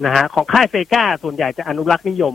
นะฮะของค่ายเซกาส่วนใหญ่จะอนุรักษ์นิยม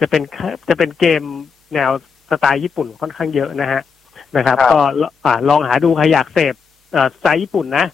จะเป็นจะเป็นเกมแนวสไตล์ญี่ปุ่นค่อนข้างเยอะนะฮะ นะครับครับก็อ่าลองหาดูใครอยากเสพเอ่อสไตล์ญี่ปุ่นนะ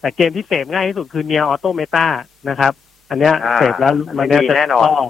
แต่เกมที่เสพง่ายที่สุดคือเนียออโตเมตานะครับ อันเนี้ยอ่าเสพแล้วอัมันนนี้เนี้ยจะแน่นอนชอบ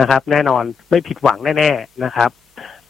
นะครับ แน่นอนไม่ผิดหวังแน่ๆนะครับ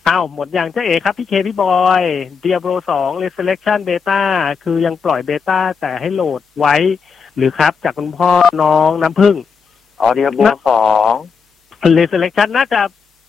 อ้าวหมดอย่างเจ้าเอครับ พี่เคพี่บอยเดียโบรสองเลเซเลคชั่นเบต้าคือยังปล่อยเบต้าแต่ให้โหลดไว้ หรือครับ จากคุณพ่อน้องน้ำพึ่งออเดียโบสองเลเซเลคชั่นน่าจะ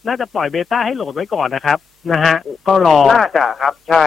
น่าจะปล่อยเบต้าให้โหลดไว้ก่อนนะครับ นะฮะ ก็รอน่าจะครับ ใช่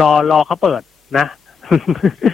รอรอเขาเปิดนะ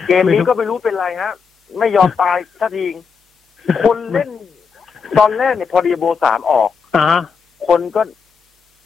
เกมนี้ก็ไม่รู้เป็นไรฮะ ไม่ยอมตายสักทีคนเล่น ตอนแรกเนี่ยพอเดียโบสามออกอ่าคนก็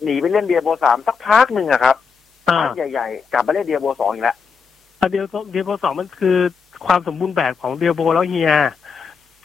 หนีไปเล่นเดียโบสามสักพักหนึ่งอะครับอ่าพักใหญ่ๆ กลับมาเล่นเดียโบสองอีกแล้วอะเดียวเดียวโบสองมันคือความสมบูรณ์แบบของเดียวโบแล้วเฮีย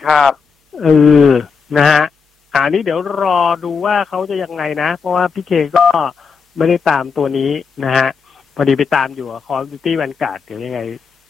ครับเออนะฮะ อันนี้เดี๋ยวรอดูว่าเขาจะยังไงนะ เพราะว่าพี่เคก็ไม่ได้ตามตัวนี้นะฮะพอดีไปตามอยู่ Call of Duty Vanguard เดี๋ยวยังไง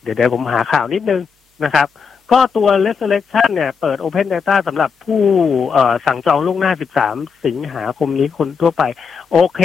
เดี๋ยวเดี๋ยวผมหาข่าวนิดนึงนะครับ ก็ตัว Resurrection เนี่ยเปิด Open Beta สำหรับผู้เออสั่งจองล่วงหน้า 13 สิงหาคมนี้คนทั่วไป โอเค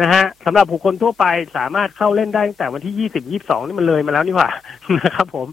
นะฮะสำหรับบุคคลทั่วไปสามารถเข้าเล่นได้ตั้งแต่วันที่ 20 22 นี่มันเลยมาแล้วนี่หว่านะครับผม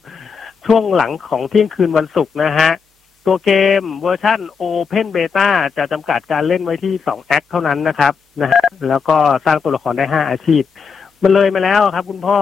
ช่วงหลังของเที่ยงคืนวันศุกร์นะฮะ ตัวเกมเวอร์ชัน Open Beta จะจำกัดการเล่นไว้ที่ 2 Act เท่านั้นนะครับนะฮะแล้วก็สร้างตัวละครได้ 5 อาชีพ มันเลยมาแล้วครับคุณพ่อ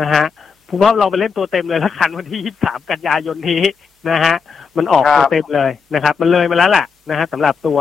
นะฮะคุณพ่อเราไปเล่นตัวเต็มเลยละกันวันที่ 23 กันยายนนี้นะฮะมันออกครับตัวเต็มเลยนะครับ มันเลยมาแล้วแหละนะฮะสำหรับตัว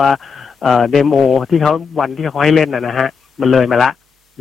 เอ่อ demo ที่เขาวันที่เขาให้เล่นนะนะฮะมันเลยมาละ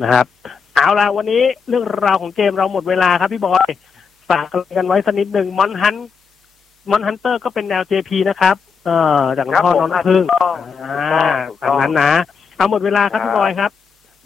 นะครับ เอาละวันนี้เรื่องราวของเกมเราหมดเวลาครับพี่บอยฝากอะไรกันไว้สักนิดหนึ่งมอนฮัน มอนฮันเตอร์ก็เป็นแนว JP นะครับ เอ่อจากครับพ่อผมน้องน้ำพึ่งถูกต้องอ่าถูกตาต้มองนั้นนะ เอาหมดเวลาครับครับพี่บอยครับ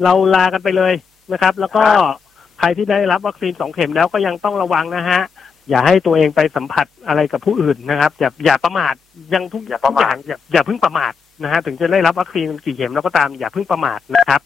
เราลากันไปเลยนะครับ แล้วก็ครับใครที่ได้รับวัคซีนสองเข็มแล้วก็ยังต้องระวังนะฮะ อย่าให้ตัวเองไปสัมผัสอะไรกับผู้อื่นนะครับ อย่าอย่าประมาทยังทุกอย่าประทุกอมาย่าทงอย่าอย่าเพิ่งประมาทนะฮะถึงจะได้รับวัคซีนกี่เข็มแล้วก็ตามอย่าเพิ่งประมาทนะครับ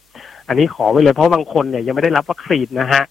อันนี้ขอไว้เลยเพราะบางคนเนี่ยยังไม่ได้รับวัคซีนนะฮะอะ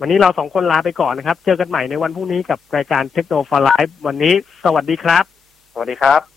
วันนี้เราสองคนลาไปก่อนนะครับ เจอกันใหม่ในวันพรุ่งนี้กับรายการเทคโนโลยีไลฟ์วันนี้ สวัสดีครับ สวัสดีครับ